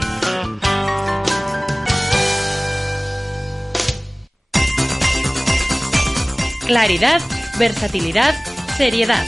Claridad, versatilidad, seriedad.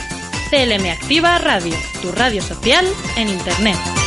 CLM Activa Radio, tu radio social en Internet.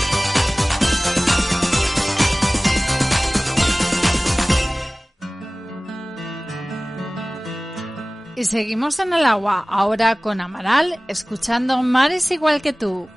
Y seguimos en el agua, ahora con Amaral, escuchando Mares igual que tú.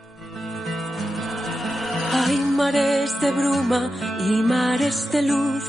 Hay mares de bruma y mares de luz.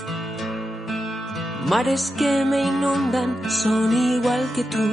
Mares que me inundan son igual que tú.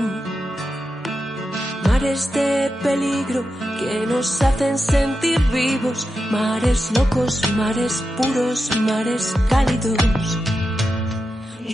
Mares de peligro que nos hacen sentir vivos. Mares locos, mares puros, mares cálidos.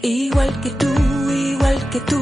Igual que tú, igual que tú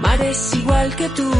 mares igual que tú,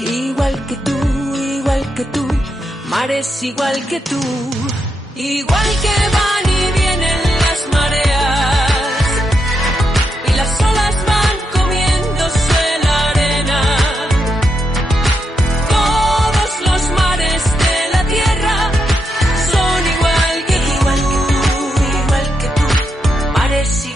igual que tú, igual que tú, mares igual que tú, igual que van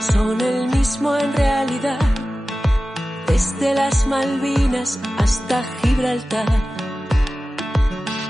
son el mismo en realidad. Desde las Malvinas hasta Gibraltar.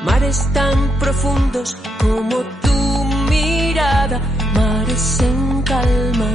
Mares tan profundos como tu mirada. Mares en calma.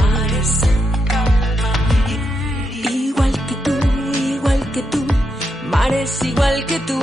Mares en calma. Igual que tú, igual que tú. Mares igual que tú.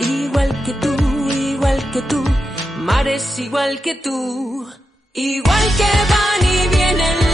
Igual que tú, igual que tú. Mares igual que tú. Igual que van y vienen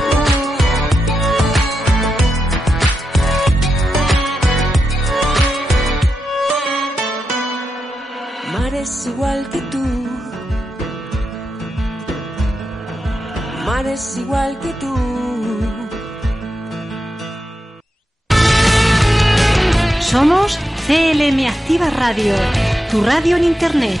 radio en Internet.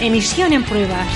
Emisión en pruebas.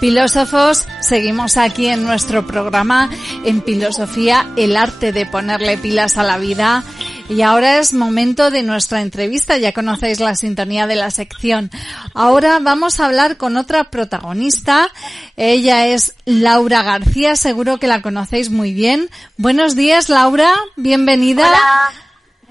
Filósofos, seguimos aquí en nuestro programa en Filosofía, el arte de ponerle pilas a la vida. Y ahora es momento de nuestra entrevista, ya conocéis la sintonía de la sección. Ahora vamos a hablar con otra protagonista. Ella es Laura García, seguro que la conocéis muy bien. Buenos días, Laura, bienvenida. Hola,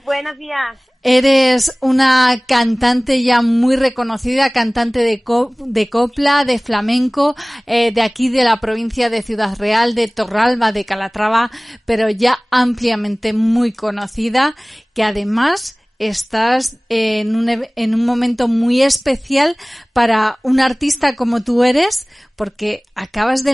buenos días. Eres una cantante ya muy reconocida, cantante de, de copla, de flamenco, eh, de aquí de la provincia de Ciudad Real, de Torralba, de Calatrava, pero ya ampliamente muy conocida, que además estás en un, en un momento muy especial para un artista como tú eres, porque acabas de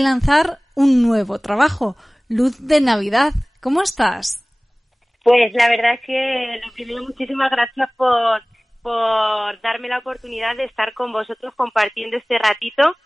lanzar un nuevo trabajo, Luz de Navidad. ¿Cómo estás? Pues la verdad es que lo primero, muchísimas gracias por, por darme la oportunidad de estar con vosotros compartiendo este ratito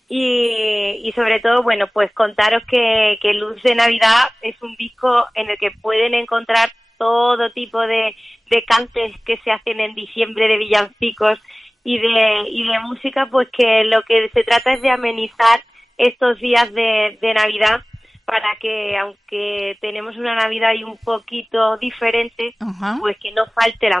y, sobre todo, bueno, pues contaros que, que Luz de Navidad es un disco en el que pueden encontrar todo tipo de, de cantes que se hacen en diciembre de villancicos y de, y de música, pues que lo que se trata es de amenizar estos días de, de Navidad para que aunque tenemos una Navidad y un poquito diferente, pues que no falte la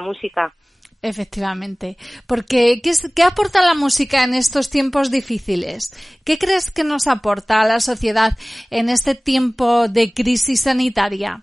música. Efectivamente. Porque, ¿qué, ¿qué, aporta la música en estos tiempos difíciles? ¿Qué crees que nos aporta a la sociedad en este tiempo de crisis sanitaria?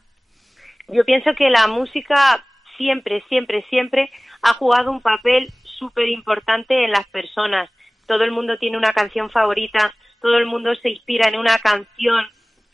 Yo pienso que la música siempre, siempre, siempre ha jugado un papel súper importante en las personas. Todo el mundo tiene una canción favorita, todo el mundo se inspira en una canción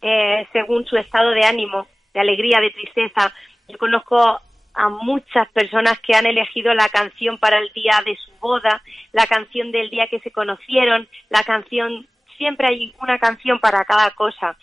eh, según su estado de ánimo, de alegría, de tristeza. Yo conozco a muchas personas que han elegido la canción para el día de su boda, la canción del día que se conocieron, la canción, siempre hay una canción para cada cosa.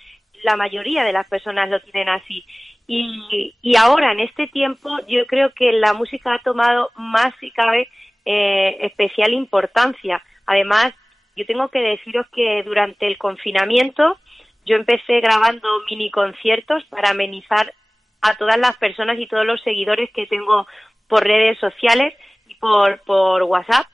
La mayoría de las personas lo tienen así. Y, y ahora, en este tiempo, yo creo que la música ha tomado más, si cabe, eh, especial importancia. Además, yo tengo que deciros que durante el confinamiento, yo empecé grabando mini conciertos para amenizar a todas las personas y todos los seguidores que tengo por redes sociales y por, por WhatsApp.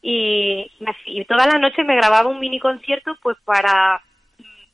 Y, y toda la noche me grababa un mini concierto pues para,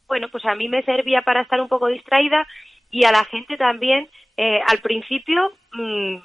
bueno, pues a mí me servía para estar un poco distraída y a la gente también, eh, al principio, mmm,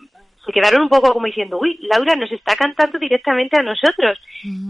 se quedaron un poco como diciendo, uy, Laura nos está cantando directamente a nosotros.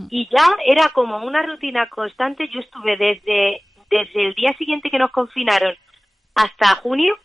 Y ya era como una rutina constante. Yo estuve desde desde el día siguiente que nos confinaron hasta junio,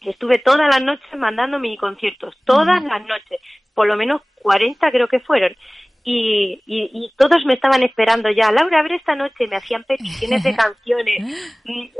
estuve todas las noches mandando mis conciertos, todas las noches, por lo menos 40 creo que fueron. Y, y, todos me estaban esperando ya. Laura, a ver esta noche, me hacían peticiones de canciones.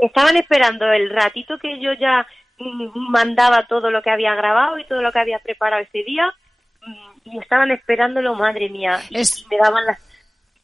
Estaban esperando el ratito que yo ya mm, mandaba todo lo que había grabado y todo lo que había preparado ese día. Mm, y estaban esperándolo, madre mía. Y me daban las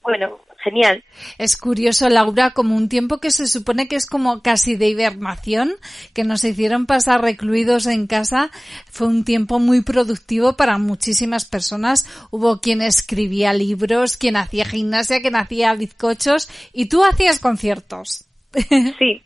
bueno, genial. Es curioso, Laura, como un tiempo que se supone que es como casi de hibernación, que nos hicieron pasar recluidos en casa, fue un tiempo muy productivo para muchísimas personas. Hubo quien escribía libros, quien hacía gimnasia, quien hacía bizcochos y tú hacías conciertos. Sí,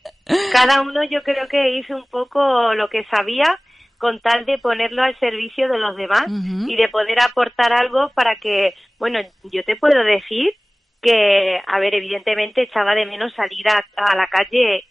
cada uno yo creo que hizo un poco lo que sabía con tal de ponerlo al servicio de los demás y de poder aportar algo para que, bueno, yo te puedo decir que, a ver, evidentemente echaba de menos salir a, la calle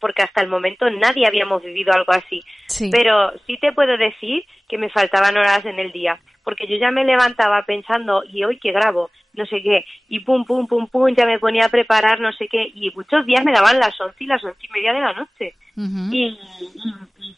porque hasta el momento nadie habíamos vivido algo así. Pero sí te puedo decir que me faltaban horas en el día, porque yo ya me levantaba pensando, y hoy que grabo, no sé qué, y pum, pum, pum, pum, ya me ponía a preparar, no sé qué, y muchos días me daban las once y las once y media de la noche. y,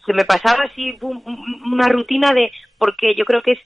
se me pasaba así una rutina de, porque yo creo que es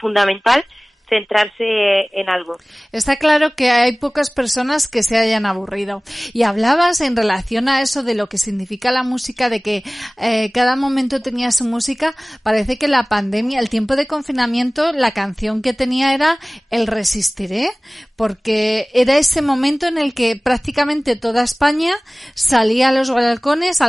fundamental centrarse en algo. Está claro que hay pocas personas que se hayan aburrido. Y hablabas en relación a eso de lo que significa la música, de que eh, cada momento tenía su música. Parece que la pandemia, el tiempo de confinamiento, la canción que tenía era El Resistiré, porque era ese momento en el que prácticamente toda España salía a los balcones, a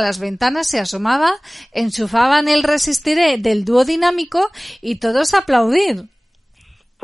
las ventanas, se asomaba, enchufaban El Resistiré del dúo dinámico y todos aplaudir.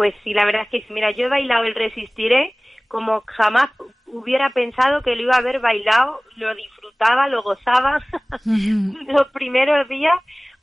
Pues sí, la verdad es que mira, yo he bailado el Resistiré como jamás hubiera pensado que lo iba a haber bailado, lo disfrutaba, lo gozaba los primeros días,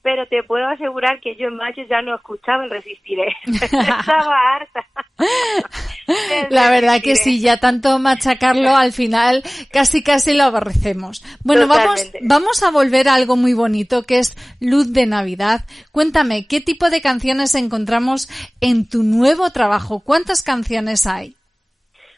pero te puedo asegurar que yo en mayo ya no escuchaba el Resistiré. Estaba harta. La verdad que sí, ya tanto machacarlo al final casi casi lo aborrecemos. Bueno, vamos, vamos a volver a algo muy bonito que es Luz de Navidad. Cuéntame, ¿qué tipo de canciones encontramos en tu nuevo trabajo? ¿Cuántas canciones hay?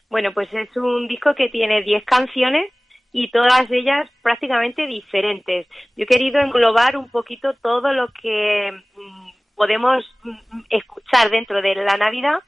Bueno, pues es un disco que tiene 10 canciones y todas ellas prácticamente diferentes. Yo he querido englobar un poquito todo lo que mm, podemos mm, escuchar dentro de la Navidad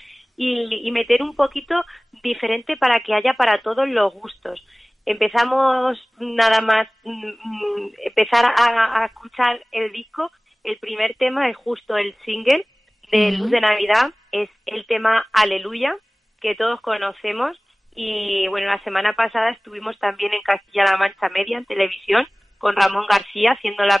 y, meter un poquito diferente para que haya para todos los gustos. Empezamos nada más mm, empezar a, escuchar el disco. El primer tema es justo el single de Luz de Navidad, es el tema Aleluya, que todos conocemos y bueno, la semana pasada estuvimos también en Castilla-La Mancha Media, en televisión, con Ramón García haciendo la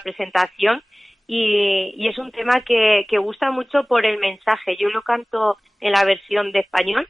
presentación. Y, es un tema que, que, gusta mucho por el mensaje. Yo lo canto en la versión de español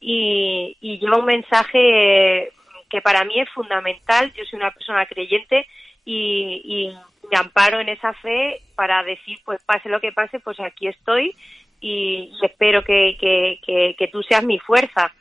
y, lleva un mensaje que para mí es fundamental. Yo soy una persona creyente y, me amparo en esa fe para decir, pues pase lo que pase, pues aquí estoy y espero que, que, que tú seas mi fuerza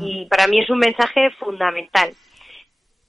y para mí es un mensaje fundamental.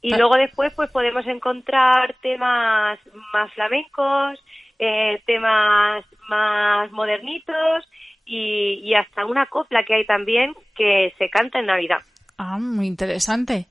Y ah. luego después pues podemos encontrar temas más flamencos, eh, temas más modernitos y, y hasta una copla que hay también que se canta en Navidad. Ah, muy interesante.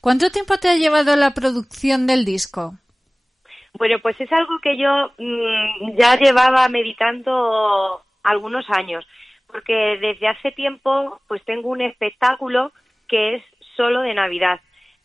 ¿Cuánto tiempo te ha llevado la producción del disco? Bueno, pues es algo que yo mm, ya llevaba meditando algunos años porque desde hace tiempo pues tengo un espectáculo que es solo de Navidad.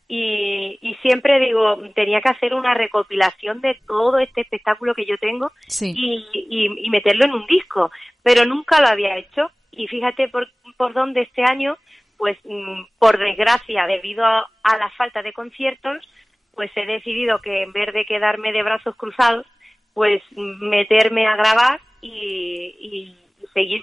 Y, siempre digo, tenía que hacer una recopilación de todo este espectáculo que yo tengo y, meterlo en un disco, pero nunca lo había hecho. Y fíjate por, por dónde este año, pues mm, por desgracia, debido a, la falta de conciertos, pues he decidido que en vez de quedarme de brazos cruzados, pues meterme a grabar y, seguir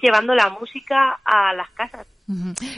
llevando la música a las casas.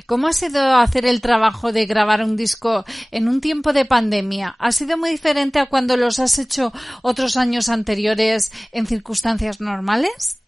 ¿Cómo ha sido hacer el trabajo de grabar un disco en un tiempo de pandemia? ¿Ha sido muy diferente a cuando los has hecho otros años anteriores en circunstancias normales?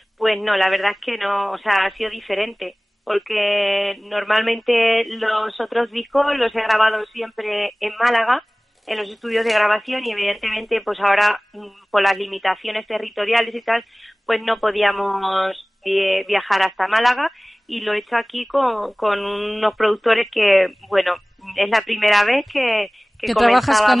Pues no, la verdad es que no, o sea, ha sido diferente, porque normalmente los otros discos los he grabado siempre en Málaga, en los estudios de grabación y evidentemente pues ahora mm, por las limitaciones territoriales y tal, pues no podíamos eh, viajar hasta Málaga y lo he hecho aquí con, con unos productores que, bueno, es la primera vez que... Que, trabajas con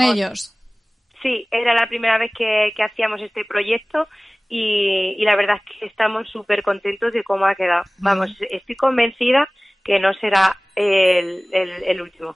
ellos. Sí, era la primera vez que, hacíamos este proyecto y, la verdad es que estamos súper contentos de cómo ha quedado. Vamos, estoy convencida que no será el, el, último.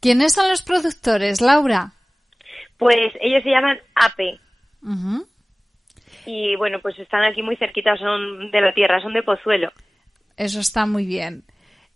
¿Quiénes son los productores, Laura? Pues ellos se llaman APE y bueno, pues están aquí muy cerquita, son de la tierra, son de Pozuelo. Eso está muy bien.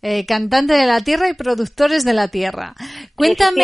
Eh, cantante de la tierra y productores de la tierra. Cuéntame,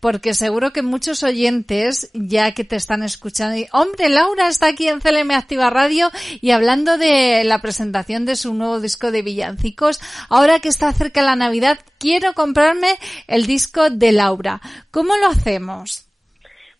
porque seguro que muchos oyentes, ya que te están escuchando, y, hombre, Laura está aquí en CLM Activa Radio y hablando de la presentación de su nuevo disco de villancicos, ahora que está cerca la Navidad, quiero comprarme el disco de Laura. ¿Cómo lo hacemos?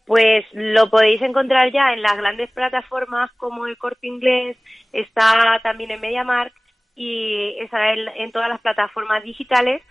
pues lo podéis encontrar ya en las grandes plataformas como el Corte Inglés, está también en MediaMark y está en, todas las plataformas digitales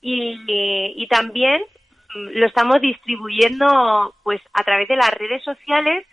y, también mm, lo estamos distribuyendo pues a través de las redes sociales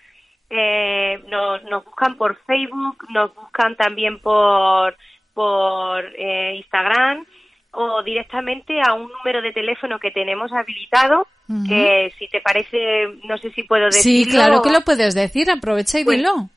eh, nos, buscan por Facebook nos buscan también por por eh, Instagram o directamente a un número de teléfono que tenemos habilitado, que si te parece, no sé si puedo decirlo. Sí, claro que lo puedes decir, aprovecha y pues, dilo.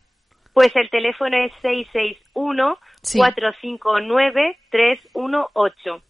Pues el teléfono es 661-459-318.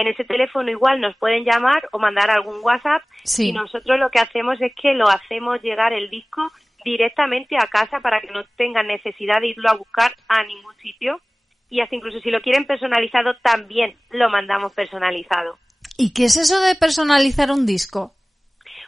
En ese teléfono igual nos pueden llamar o mandar algún WhatsApp y nosotros lo que hacemos es que lo hacemos llegar el disco directamente a casa para que no tengan necesidad de irlo a buscar a ningún sitio y hasta incluso si lo quieren personalizado también lo mandamos personalizado. ¿Y qué es eso de personalizar un disco?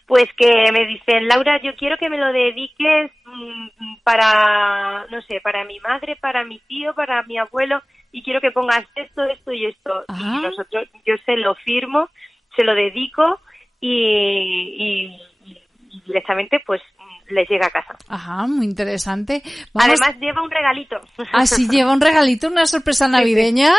Pues que me dicen, Laura, yo quiero que me lo dediques mm, para, no sé, para mi madre, para mi tío, para mi abuelo, y quiero que pongas esto, esto y esto. Y nosotros, yo se lo firmo, se lo dedico y, y- y directamente pues les llega a casa. Ajá, muy interesante. Vamos- Además lleva un regalito. Ah, sí, lleva un regalito, una sorpresa navideña.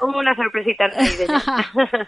Una sorpresita navideña.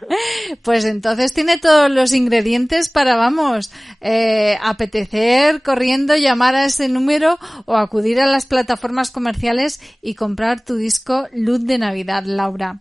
Pues entonces tiene todos los ingredientes para, vamos, eh, apetecer corriendo, llamar a ese número o acudir a las plataformas comerciales y comprar tu disco Luz de Navidad, Laura.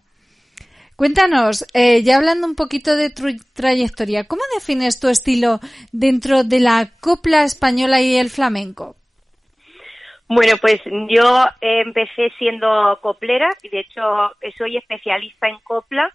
Cuéntanos, eh, ya hablando un poquito de tu trayectoria, ¿cómo defines tu estilo dentro de la copla española y el flamenco? Bueno, pues yo empecé siendo coplera y de hecho soy especialista en copla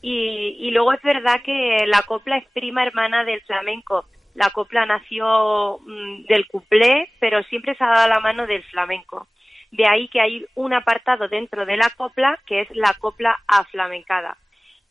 y, luego es verdad que la copla es prima hermana del flamenco. La copla nació mm, del cuplé, pero siempre se ha dado la mano del flamenco. De ahí que hay un apartado dentro de la copla que es la copla aflamencada.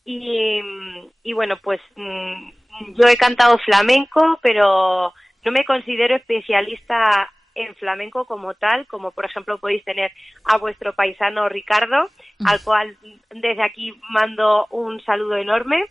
Y, mm, y bueno, pues mm, yo he cantado flamenco, pero no me considero especialista en flamenco como tal, como por ejemplo podéis tener a vuestro paisano Ricardo, al cual desde aquí mando un saludo enorme,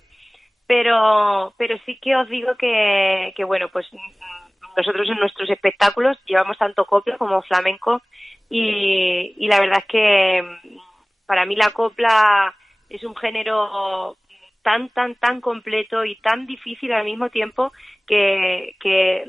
pero pero sí que os digo que, que bueno, pues mm, nosotros en nuestros espectáculos llevamos tanto copla como flamenco y, la verdad es que mm, para mí la copla es un género tan, tan, tan completo y tan difícil al mismo tiempo que,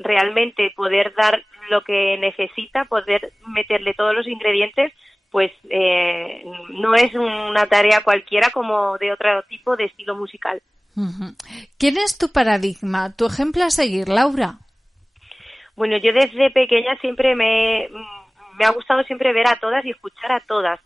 realmente poder dar lo que necesita, poder meterle todos los ingredientes, pues eh, no es una tarea cualquiera como de otro tipo de estilo musical. ¿Quién es tu paradigma, tu ejemplo a seguir, Laura? Bueno, yo desde pequeña siempre me, me ha gustado siempre ver a todas y escuchar a todas.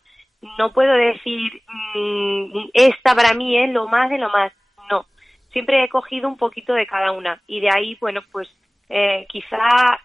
No puedo decir, mm, esta para mí es lo más de lo más. No, siempre he cogido un poquito de cada una. Y de ahí, bueno, pues eh, quizá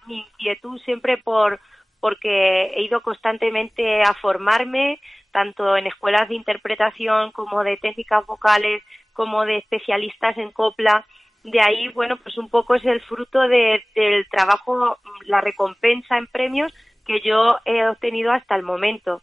mi inquietud siempre por porque he ido constantemente a formarme, tanto en escuelas de interpretación como de técnicas vocales, como de especialistas en copla. De ahí, bueno, pues un poco es el fruto de- del trabajo, la recompensa en premios que yo he obtenido hasta el momento.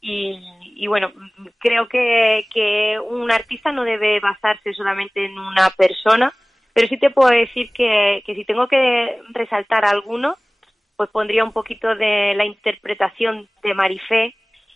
Y, y bueno, creo que, que un artista no debe basarse solamente en una persona, pero sí te puedo decir que, que si tengo que resaltar alguno, pues pondría un poquito de la interpretación de Marifé,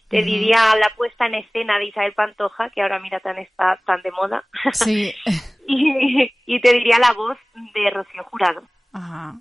te diría la puesta en escena de Isabel Pantoja, que ahora mira tan está tan de moda, Sí. y, y te diría la voz de Rocío Jurado. Ajá.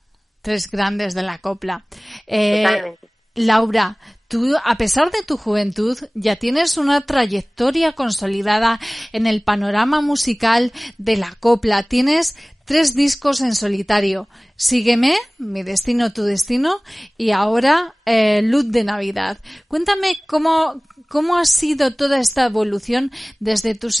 Tres grandes de la copla. Eh, Totalmente. Laura, tú, a pesar de tu juventud, ya tienes una trayectoria consolidada en el panorama musical de la copla. Tienes tres discos en solitario. Sígueme, Mi Destino, Tu Destino, y ahora eh, Luz de Navidad. Cuéntame cómo, cómo ha sido toda esta evolución desde tus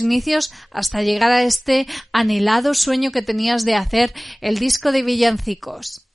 inicios hasta llegar a este anhelado sueño que tenías de hacer el disco de villancicos.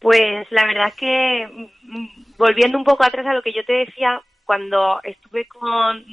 Pues la verdad es que mm, volviendo un poco atrás a lo que yo te decía, cuando estuve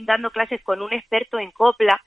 dando clases con un experto en copla,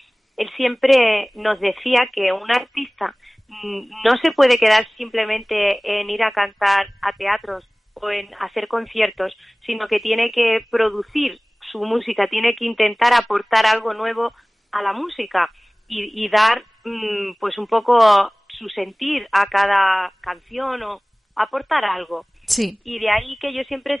él siempre nos decía que un artista mm, no se puede quedar simplemente en ir a cantar a teatros o en hacer conciertos, sino que tiene que producir su música, tiene que intentar aportar algo nuevo a la música y, y dar mm, pues un poco su sentir a cada canción o aportar algo. Sí. Y de ahí que yo siempre he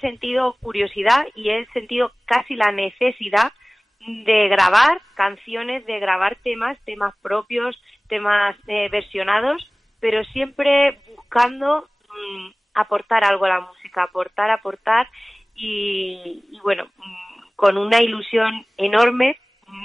sentido curiosidad y he sentido casi la necesidad de grabar canciones, de grabar temas, temas propios, temas eh, versionados, pero siempre buscando mm, aportar algo a la música, aportar, aportar y, y bueno, mm, con una ilusión enorme.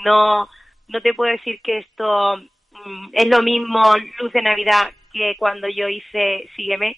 No, no te puedo decir que esto mm, es lo mismo Luz de Navidad que cuando yo hice Sígueme,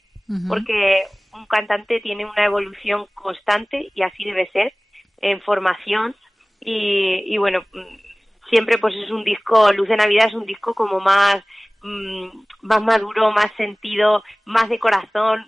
porque un cantante tiene una evolución constante y así debe ser en formación y, y bueno, mm, siempre pues es un disco, Luz de Navidad es un disco como más, mm, más maduro, más sentido, más de corazón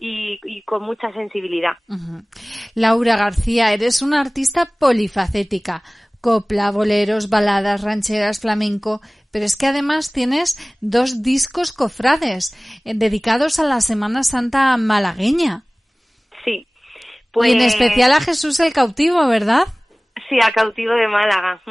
y, y con mucha sensibilidad. Laura García, eres una artista polifacética. Copla, boleros, baladas, rancheras, flamenco, pero es que además tienes dos discos cofrades eh, dedicados a la Semana Santa malagueña. Sí. Y en especial a Jesús el cautivo, ¿verdad? Sí, a cautivo de Málaga.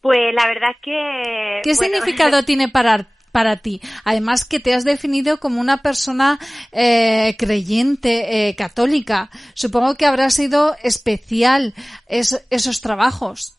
Pues la verdad es que... ¿Qué significado tiene para, para ti? Además que te has definido como una persona eh, creyente, eh, católica. Supongo que habrá sido especial esos trabajos.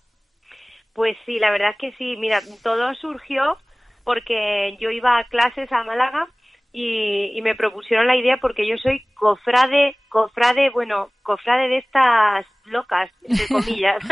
Pues sí, la verdad es que sí. Mira, todo surgió porque yo iba a clases a Málaga y, me propusieron la idea porque yo soy cofrade, cofrade, bueno, cofrade de estas locas, entre comillas.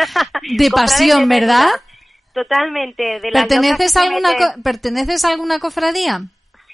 de pasión, ¿verdad? Totalmente. De ¿Perteneces, a alguna, ¿Perteneces a alguna cofradía?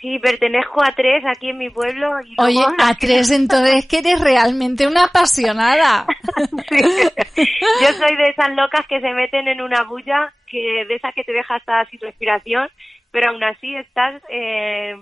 Sí, pertenezco a tres aquí en mi pueblo. Y Oye, a tres, entonces que eres realmente una apasionada. Yo soy de esas locas que se meten en una bulla, que de esas que te deja hasta sin respiración, pero aún así estás eh,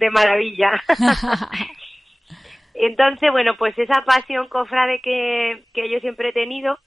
de maravilla. Entonces, bueno, pues esa pasión cofrade que, que yo siempre he tenido,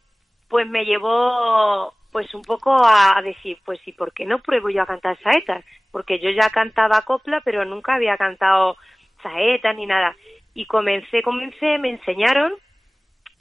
pues me llevó pues un poco a, decir, pues sí, ¿por qué no pruebo yo a cantar saetas? Porque yo ya cantaba copla, pero nunca había cantado saetas ni nada. Y comencé, comencé, me enseñaron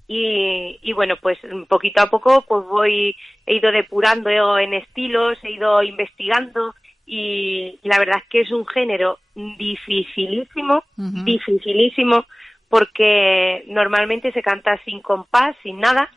y, y bueno, pues poquito a poco pues voy, he ido depurando en estilos, he ido investigando y la verdad es que es un género dificilísimo, dificilísimo, porque normalmente se canta sin compás, sin nada,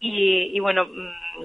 y, y bueno, mm,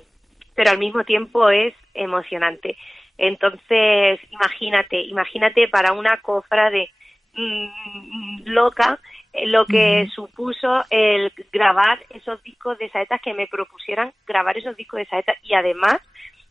pero al mismo tiempo es emocionante. Entonces, imagínate, imagínate para una cofra de mm, loca eh, lo que supuso el grabar esos discos de saetas que me propusieran grabar esos discos de saetas. Y además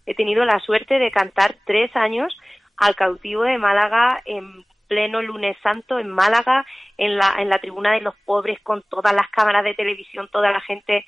he tenido la suerte de cantar tres años al cautivo de Málaga en pleno lunes santo en Málaga en la en la tribuna de los pobres con todas las cámaras de televisión toda la gente.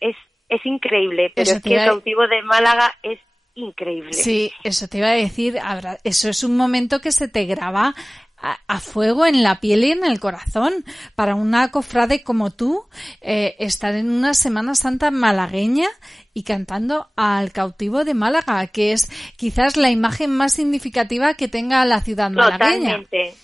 Es es increíble, pero es que el cautivo de Málaga es increíble. Sí, eso te iba a decir, eso es un momento que se te graba a, fuego en la piel y en el corazón. Para una cofrade como tú, eh, estar en una Semana Santa malagueña y cantando al cautivo de Málaga, que es quizás la imagen más significativa que tenga la ciudad malagueña. Totalmente,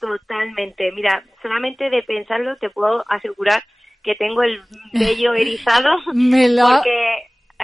totalmente. Mira, solamente de pensarlo te puedo asegurar que tengo el vello erizado. me lo...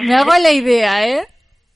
Me hago la idea, ¿eh?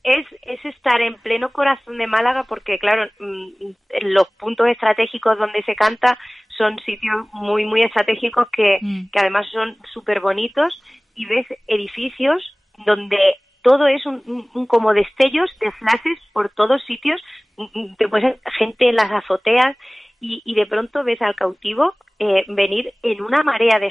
Es, es estar en pleno corazón de Málaga porque, claro, mm, los puntos estratégicos donde se canta son sitios muy, muy estratégicos que, mm. que además son súper bonitos y ves edificios donde todo es un, un, como destellos de flashes por todos sitios, mm, te puedes gente en las azoteas y, y de pronto ves al cautivo eh, venir en una marea de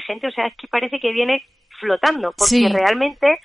gente, o sea, es que parece que viene flotando, porque realmente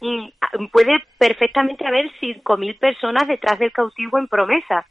mm, puede perfectamente haber 5.000 personas detrás del cautivo en promesa.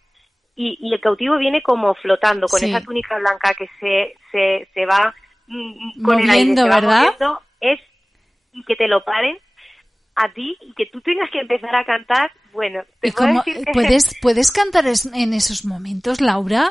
Y, y el cautivo viene como flotando, con esa túnica blanca que se, se, se va mm, con el aire, ¿verdad? es y que te lo paren a ti y que tú tengas que empezar a cantar, bueno, te puedo decir que... ¿Puedes, ¿Puedes cantar en esos momentos, Laura?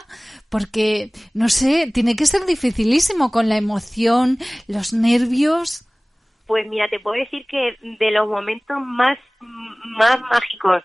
Porque, no sé, tiene que ser dificilísimo con la emoción, los nervios. Pues mira, te puedo decir que de los momentos más, más mágicos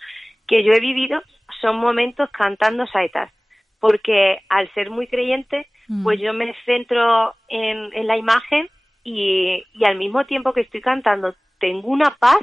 que yo he vivido son momentos cantando saetas. Porque al ser muy creyente, mm. pues yo me centro en, en la imagen y, y al mismo tiempo que estoy cantando tengo una paz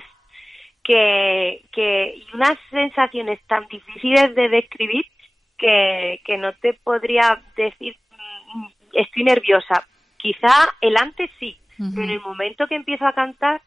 que, que y unas sensaciones tan difíciles de describir que, que no te podría decir mm, estoy nerviosa. Quizá el antes sí, pero en el momento que empiezo a cantar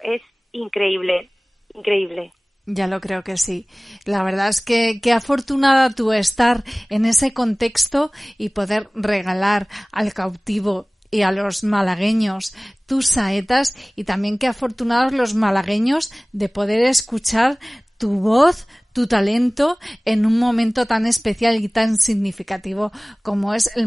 es increíble, increíble. Ya lo creo que sí. La verdad es que qué afortunada tú estar en ese contexto y poder regalar al cautivo y a los malagueños tus saetas y también qué afortunados los malagueños de poder escuchar tu voz, tu talento en un momento tan especial y tan significativo como es el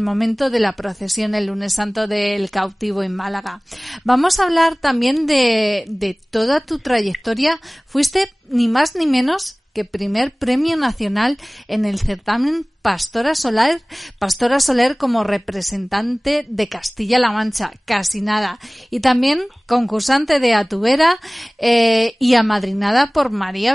momento de la procesión el lunes santo del cautivo en Málaga. Vamos a hablar también de, de toda tu trayectoria. Fuiste ni más ni menos que primer premio nacional en el certamen Pastora Soler, Pastora Soler como representante de Castilla-La Mancha, casi nada. Y también concursante de Atubera eh, y amadrinada por María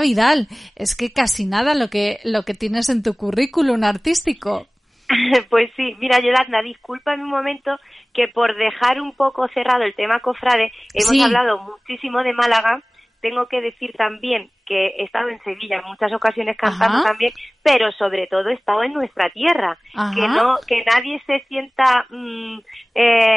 Vidal. Es que casi nada lo que, lo que tienes en tu currículum artístico. Pues sí, mira Yolanda, disculpa un momento que por dejar un poco cerrado el tema cofrade, hemos hablado muchísimo de Málaga, tengo que decir también que he estado en Sevilla en muchas ocasiones cantando también, pero sobre todo he estado en nuestra tierra, que no que nadie se sienta mm, eh,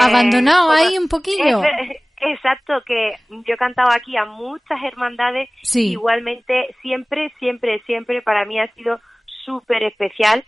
abandonado ahí un poquillo. exacto, que yo he cantado aquí a muchas hermandades, igualmente siempre, siempre, siempre para mí ha sido súper especial,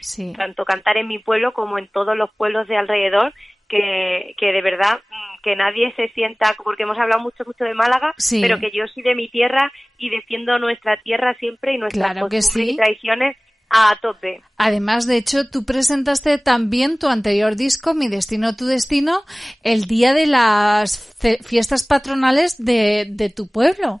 tanto cantar en mi pueblo como en todos los pueblos de alrededor que, que de verdad mm, que nadie se sienta, porque hemos hablado mucho mucho de Málaga, pero que yo soy de mi tierra y defiendo nuestra tierra siempre y nuestras claro y tradiciones a tope. Además, de hecho, tú presentaste también tu anterior disco, Mi Destino, Tu Destino, el día de las fiestas patronales de, de tu pueblo,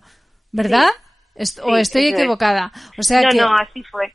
¿verdad? ¿O estoy equivocada? O sea no, no, así fue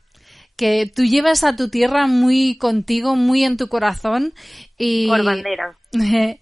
que tú llevas a tu tierra muy contigo, muy en tu corazón y... Por bandera.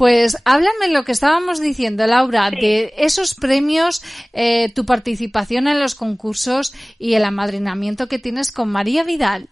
Pues háblame lo que estábamos diciendo, Laura, de esos premios, eh, tu participación en los concursos y el amadrinamiento que tienes con María Vidal.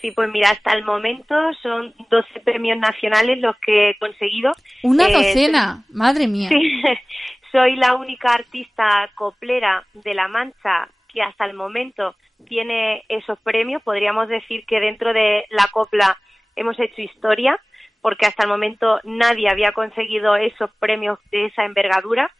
Sí, pues mira, hasta el momento son 12 premios nacionales los que he conseguido. Una eh, docena, madre mía. Sí, soy la única artista coplera de La Mancha que hasta el momento tiene esos premios. Podríamos decir que dentro de la copla hemos hecho historia, porque hasta el momento nadie había conseguido esos premios de esa envergadura.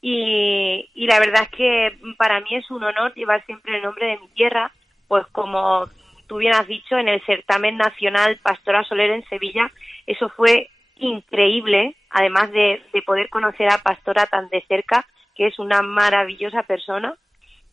Y, la verdad es que para mí es un honor llevar siempre el nombre de mi tierra, pues como tú bien has dicho, en el certamen nacional Pastora Soler en Sevilla, eso fue increíble, además de poder conocer a Pastora tan de cerca, que es una maravillosa persona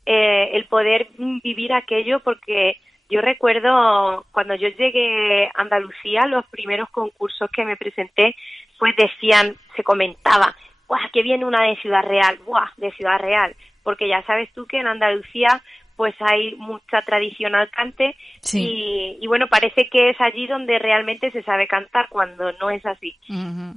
eh, el poder vivir aquello porque yo recuerdo cuando yo llegué a Andalucía, los primeros concursos que me presenté, pues decían, se comentaba, ¡guau, que viene una de Ciudad Real! ¡Guau, de Ciudad Real! Porque ya sabes tú que en Andalucía pues hay mucha tradición al cante y, bueno, parece que es allí donde realmente se sabe cantar cuando no es así.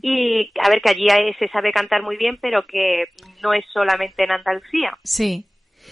Y a ver que allí se sabe cantar muy bien, pero que no es solamente en Andalucía. Sí.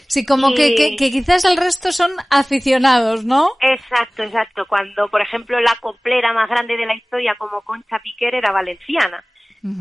Sí, como que, que, quizás el resto son aficionados, ¿no? Exacto, exacto. Cuando, por ejemplo, la coplera más grande de la historia como Concha Piquer era valenciana.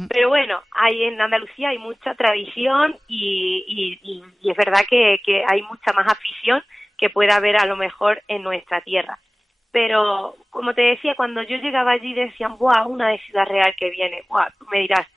Pero bueno, hay en Andalucía hay mucha tradición y, y, es verdad que, que, hay mucha más afición que puede haber a lo mejor en nuestra tierra. Pero, como te decía, cuando yo llegaba allí decían, ¡buah, una de Ciudad Real que viene! ¡buah, tú me dirás!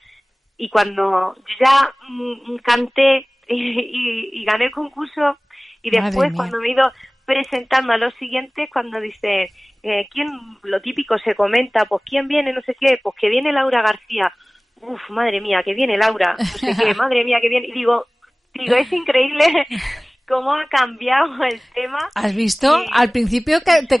Y cuando ya mm, canté y, gané el concurso y después cuando me he ido presentando a los siguientes, cuando dice, eh, ¿quién, lo típico se comenta, pues quién viene, no sé qué, pues que viene Laura García, uf, madre mía, que viene Laura, no sé qué, madre mía, que viene, y digo, digo, es increíble cómo ha cambiado el tema. ¿Has visto? Al principio que te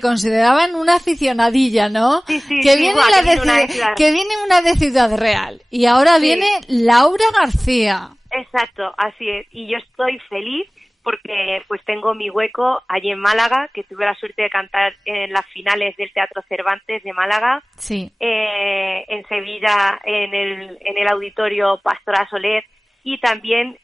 consideraban una aficionadilla, ¿no? Sí, sí, que, viene la que, viene una que viene una de Ciudad Real. Y ahora viene Laura García. Exacto, así es. Y yo estoy feliz porque pues tengo mi hueco allí en Málaga, que tuve la suerte de cantar en las finales del Teatro Cervantes de Málaga, sí. Eh, en Sevilla en el, en el Auditorio Pastora Soler y también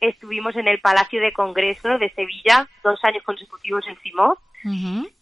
estuvimos en el Palacio de Congreso de Sevilla dos años consecutivos en Simó.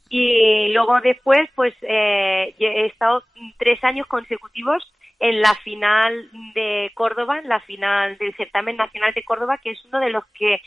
Y luego después pues eh, he estado tres años consecutivos en la final de Córdoba, en la final del certamen nacional de Córdoba, que es uno de los que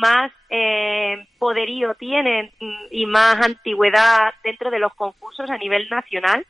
más eh, poderío tienen y más antigüedad dentro de los concursos a nivel nacional.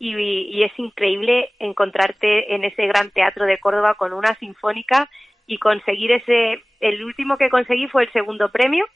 Y, es increíble encontrarte en ese gran teatro de Córdoba con una sinfónica y conseguir ese, el último que conseguí fue el segundo premio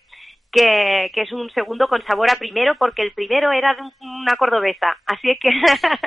que, es un segundo con sabor a primero, porque el primero era de una cordobesa. Así que.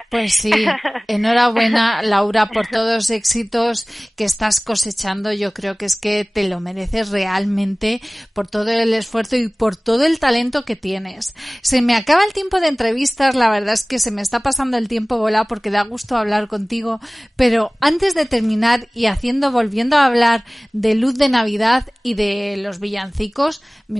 Pues sí, enhorabuena, Laura, por todos los éxitos que estás cosechando. Yo creo que es que te lo mereces realmente por todo el esfuerzo y por todo el talento que tienes. Se me acaba el tiempo de entrevistas, la verdad es que se me está pasando el tiempo volado porque da gusto hablar contigo, pero antes de terminar y haciendo, volviendo a hablar de luz de Navidad y de los villancicos, me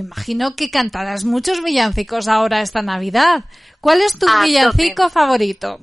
imagino que cantarás muchos villancicos ahora esta Navidad. ¿Cuál es tu villancico favorito?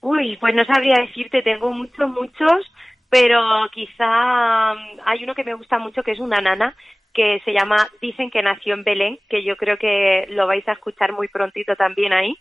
Uy, pues no sabría decirte, tengo muchos, muchos, pero quizá mm, hay uno que me gusta mucho que es una nana que se llama Dicen que nació en Belén, que yo creo que lo vais a escuchar muy prontito también ahí.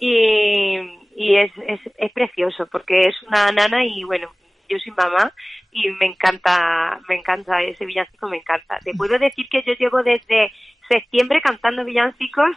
Y, y es, es, es precioso porque es una nana y bueno, yo soy mamá y me encanta, me encanta ese villancico, me encanta. Te puedo decir que yo llevo desde septiembre cantando villancicos.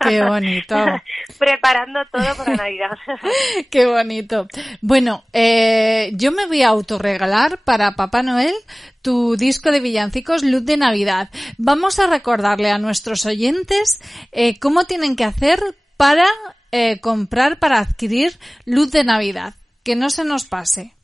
Qué bonito. preparando todo para Navidad. Qué bonito. Bueno, eh, yo me voy a autorregalar para Papá Noel tu disco de villancicos Luz de Navidad. Vamos a recordarle a nuestros oyentes eh, cómo tienen que hacer para eh, comprar, para adquirir Luz de Navidad. Que no se nos pase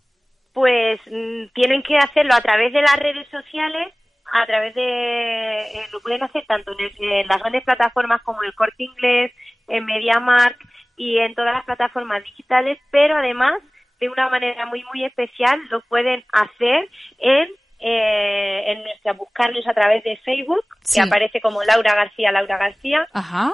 pues mm, tienen que hacerlo a través de las redes sociales, a través de, eh, lo pueden hacer tanto en, las grandes plataformas como el Corte Inglés, en MediaMark y en todas las plataformas digitales, pero además de una manera muy muy especial lo pueden hacer en eh, en nuestra buscarlos a través de Facebook, que aparece como Laura García, Laura García,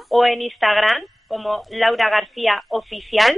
o en Instagram como Laura García Oficial,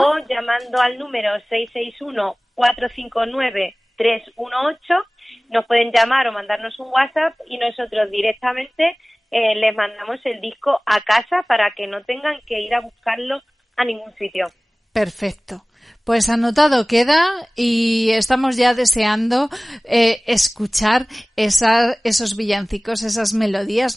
o llamando al número 661 459-318. Nos pueden llamar o mandarnos un WhatsApp y nosotros directamente eh, les mandamos el disco a casa para que no tengan que ir a buscarlo a ningún sitio. Perfecto. Pues anotado queda y estamos ya deseando eh, escuchar esos villancicos, esas melodías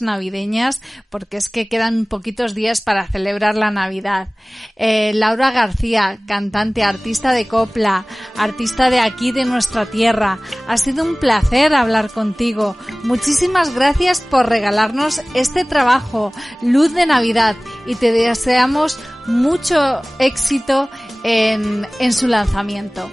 navideñas, porque es que quedan poquitos días para celebrar la Navidad. Eh, Laura García, cantante, artista de copla, artista de aquí de nuestra tierra, ha sido un placer hablar contigo. Muchísimas gracias por regalarnos este trabajo, Luz de Navidad, y te deseamos mucho éxito en, en su lanzamiento.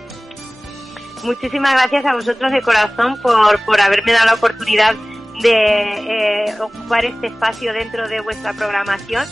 Muchísimas gracias a vosotros de corazón por, por haberme dado la oportunidad de eh, ocupar este espacio dentro de vuestra programación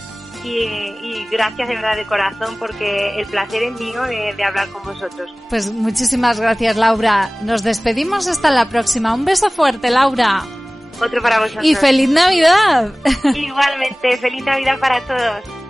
y, gracias de verdad de corazón porque el placer es mío de, de, hablar con vosotros. Pues muchísimas gracias Laura. Nos despedimos hasta la próxima. Un beso fuerte Laura. Otro para vosotros. Y feliz Navidad. Igualmente, feliz Navidad para todos.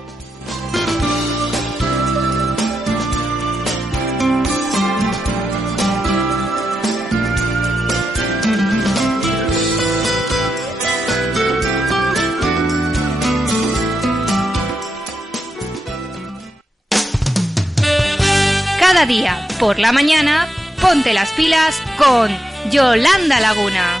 Día, por la mañana, ponte las pilas con Yolanda Laguna.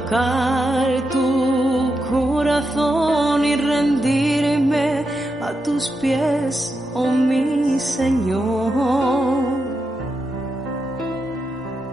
Tocar tu corazón y rendirme a tus pies, oh mi Señor.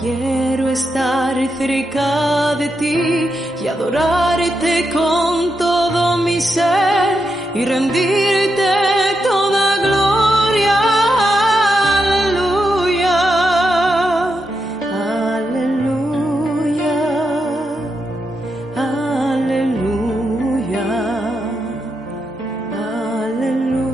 Quiero estar cerca de ti y adorarte con todo mi ser y rendirte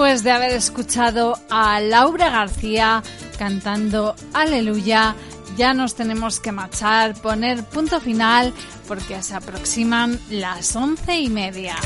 Después de haber escuchado a Laura García cantando Aleluya, ya nos tenemos que marchar, poner punto final, porque se aproximan las once y media.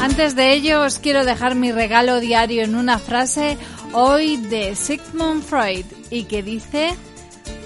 Antes de ello, os quiero dejar mi regalo diario en una frase hoy de Sigmund Freud y que dice,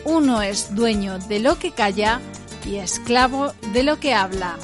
uno es dueño de lo que calla y esclavo de lo que habla.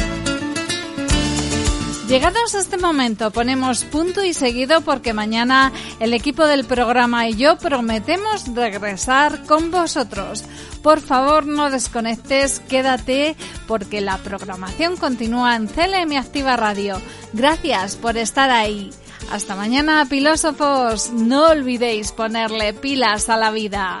Llegados a este momento, ponemos punto y seguido porque mañana el equipo del programa y yo prometemos regresar con vosotros. Por favor, no desconectes, quédate porque la programación continúa en CLM Activa Radio. Gracias por estar ahí. Hasta mañana, filósofos. No olvidéis ponerle pilas a la vida.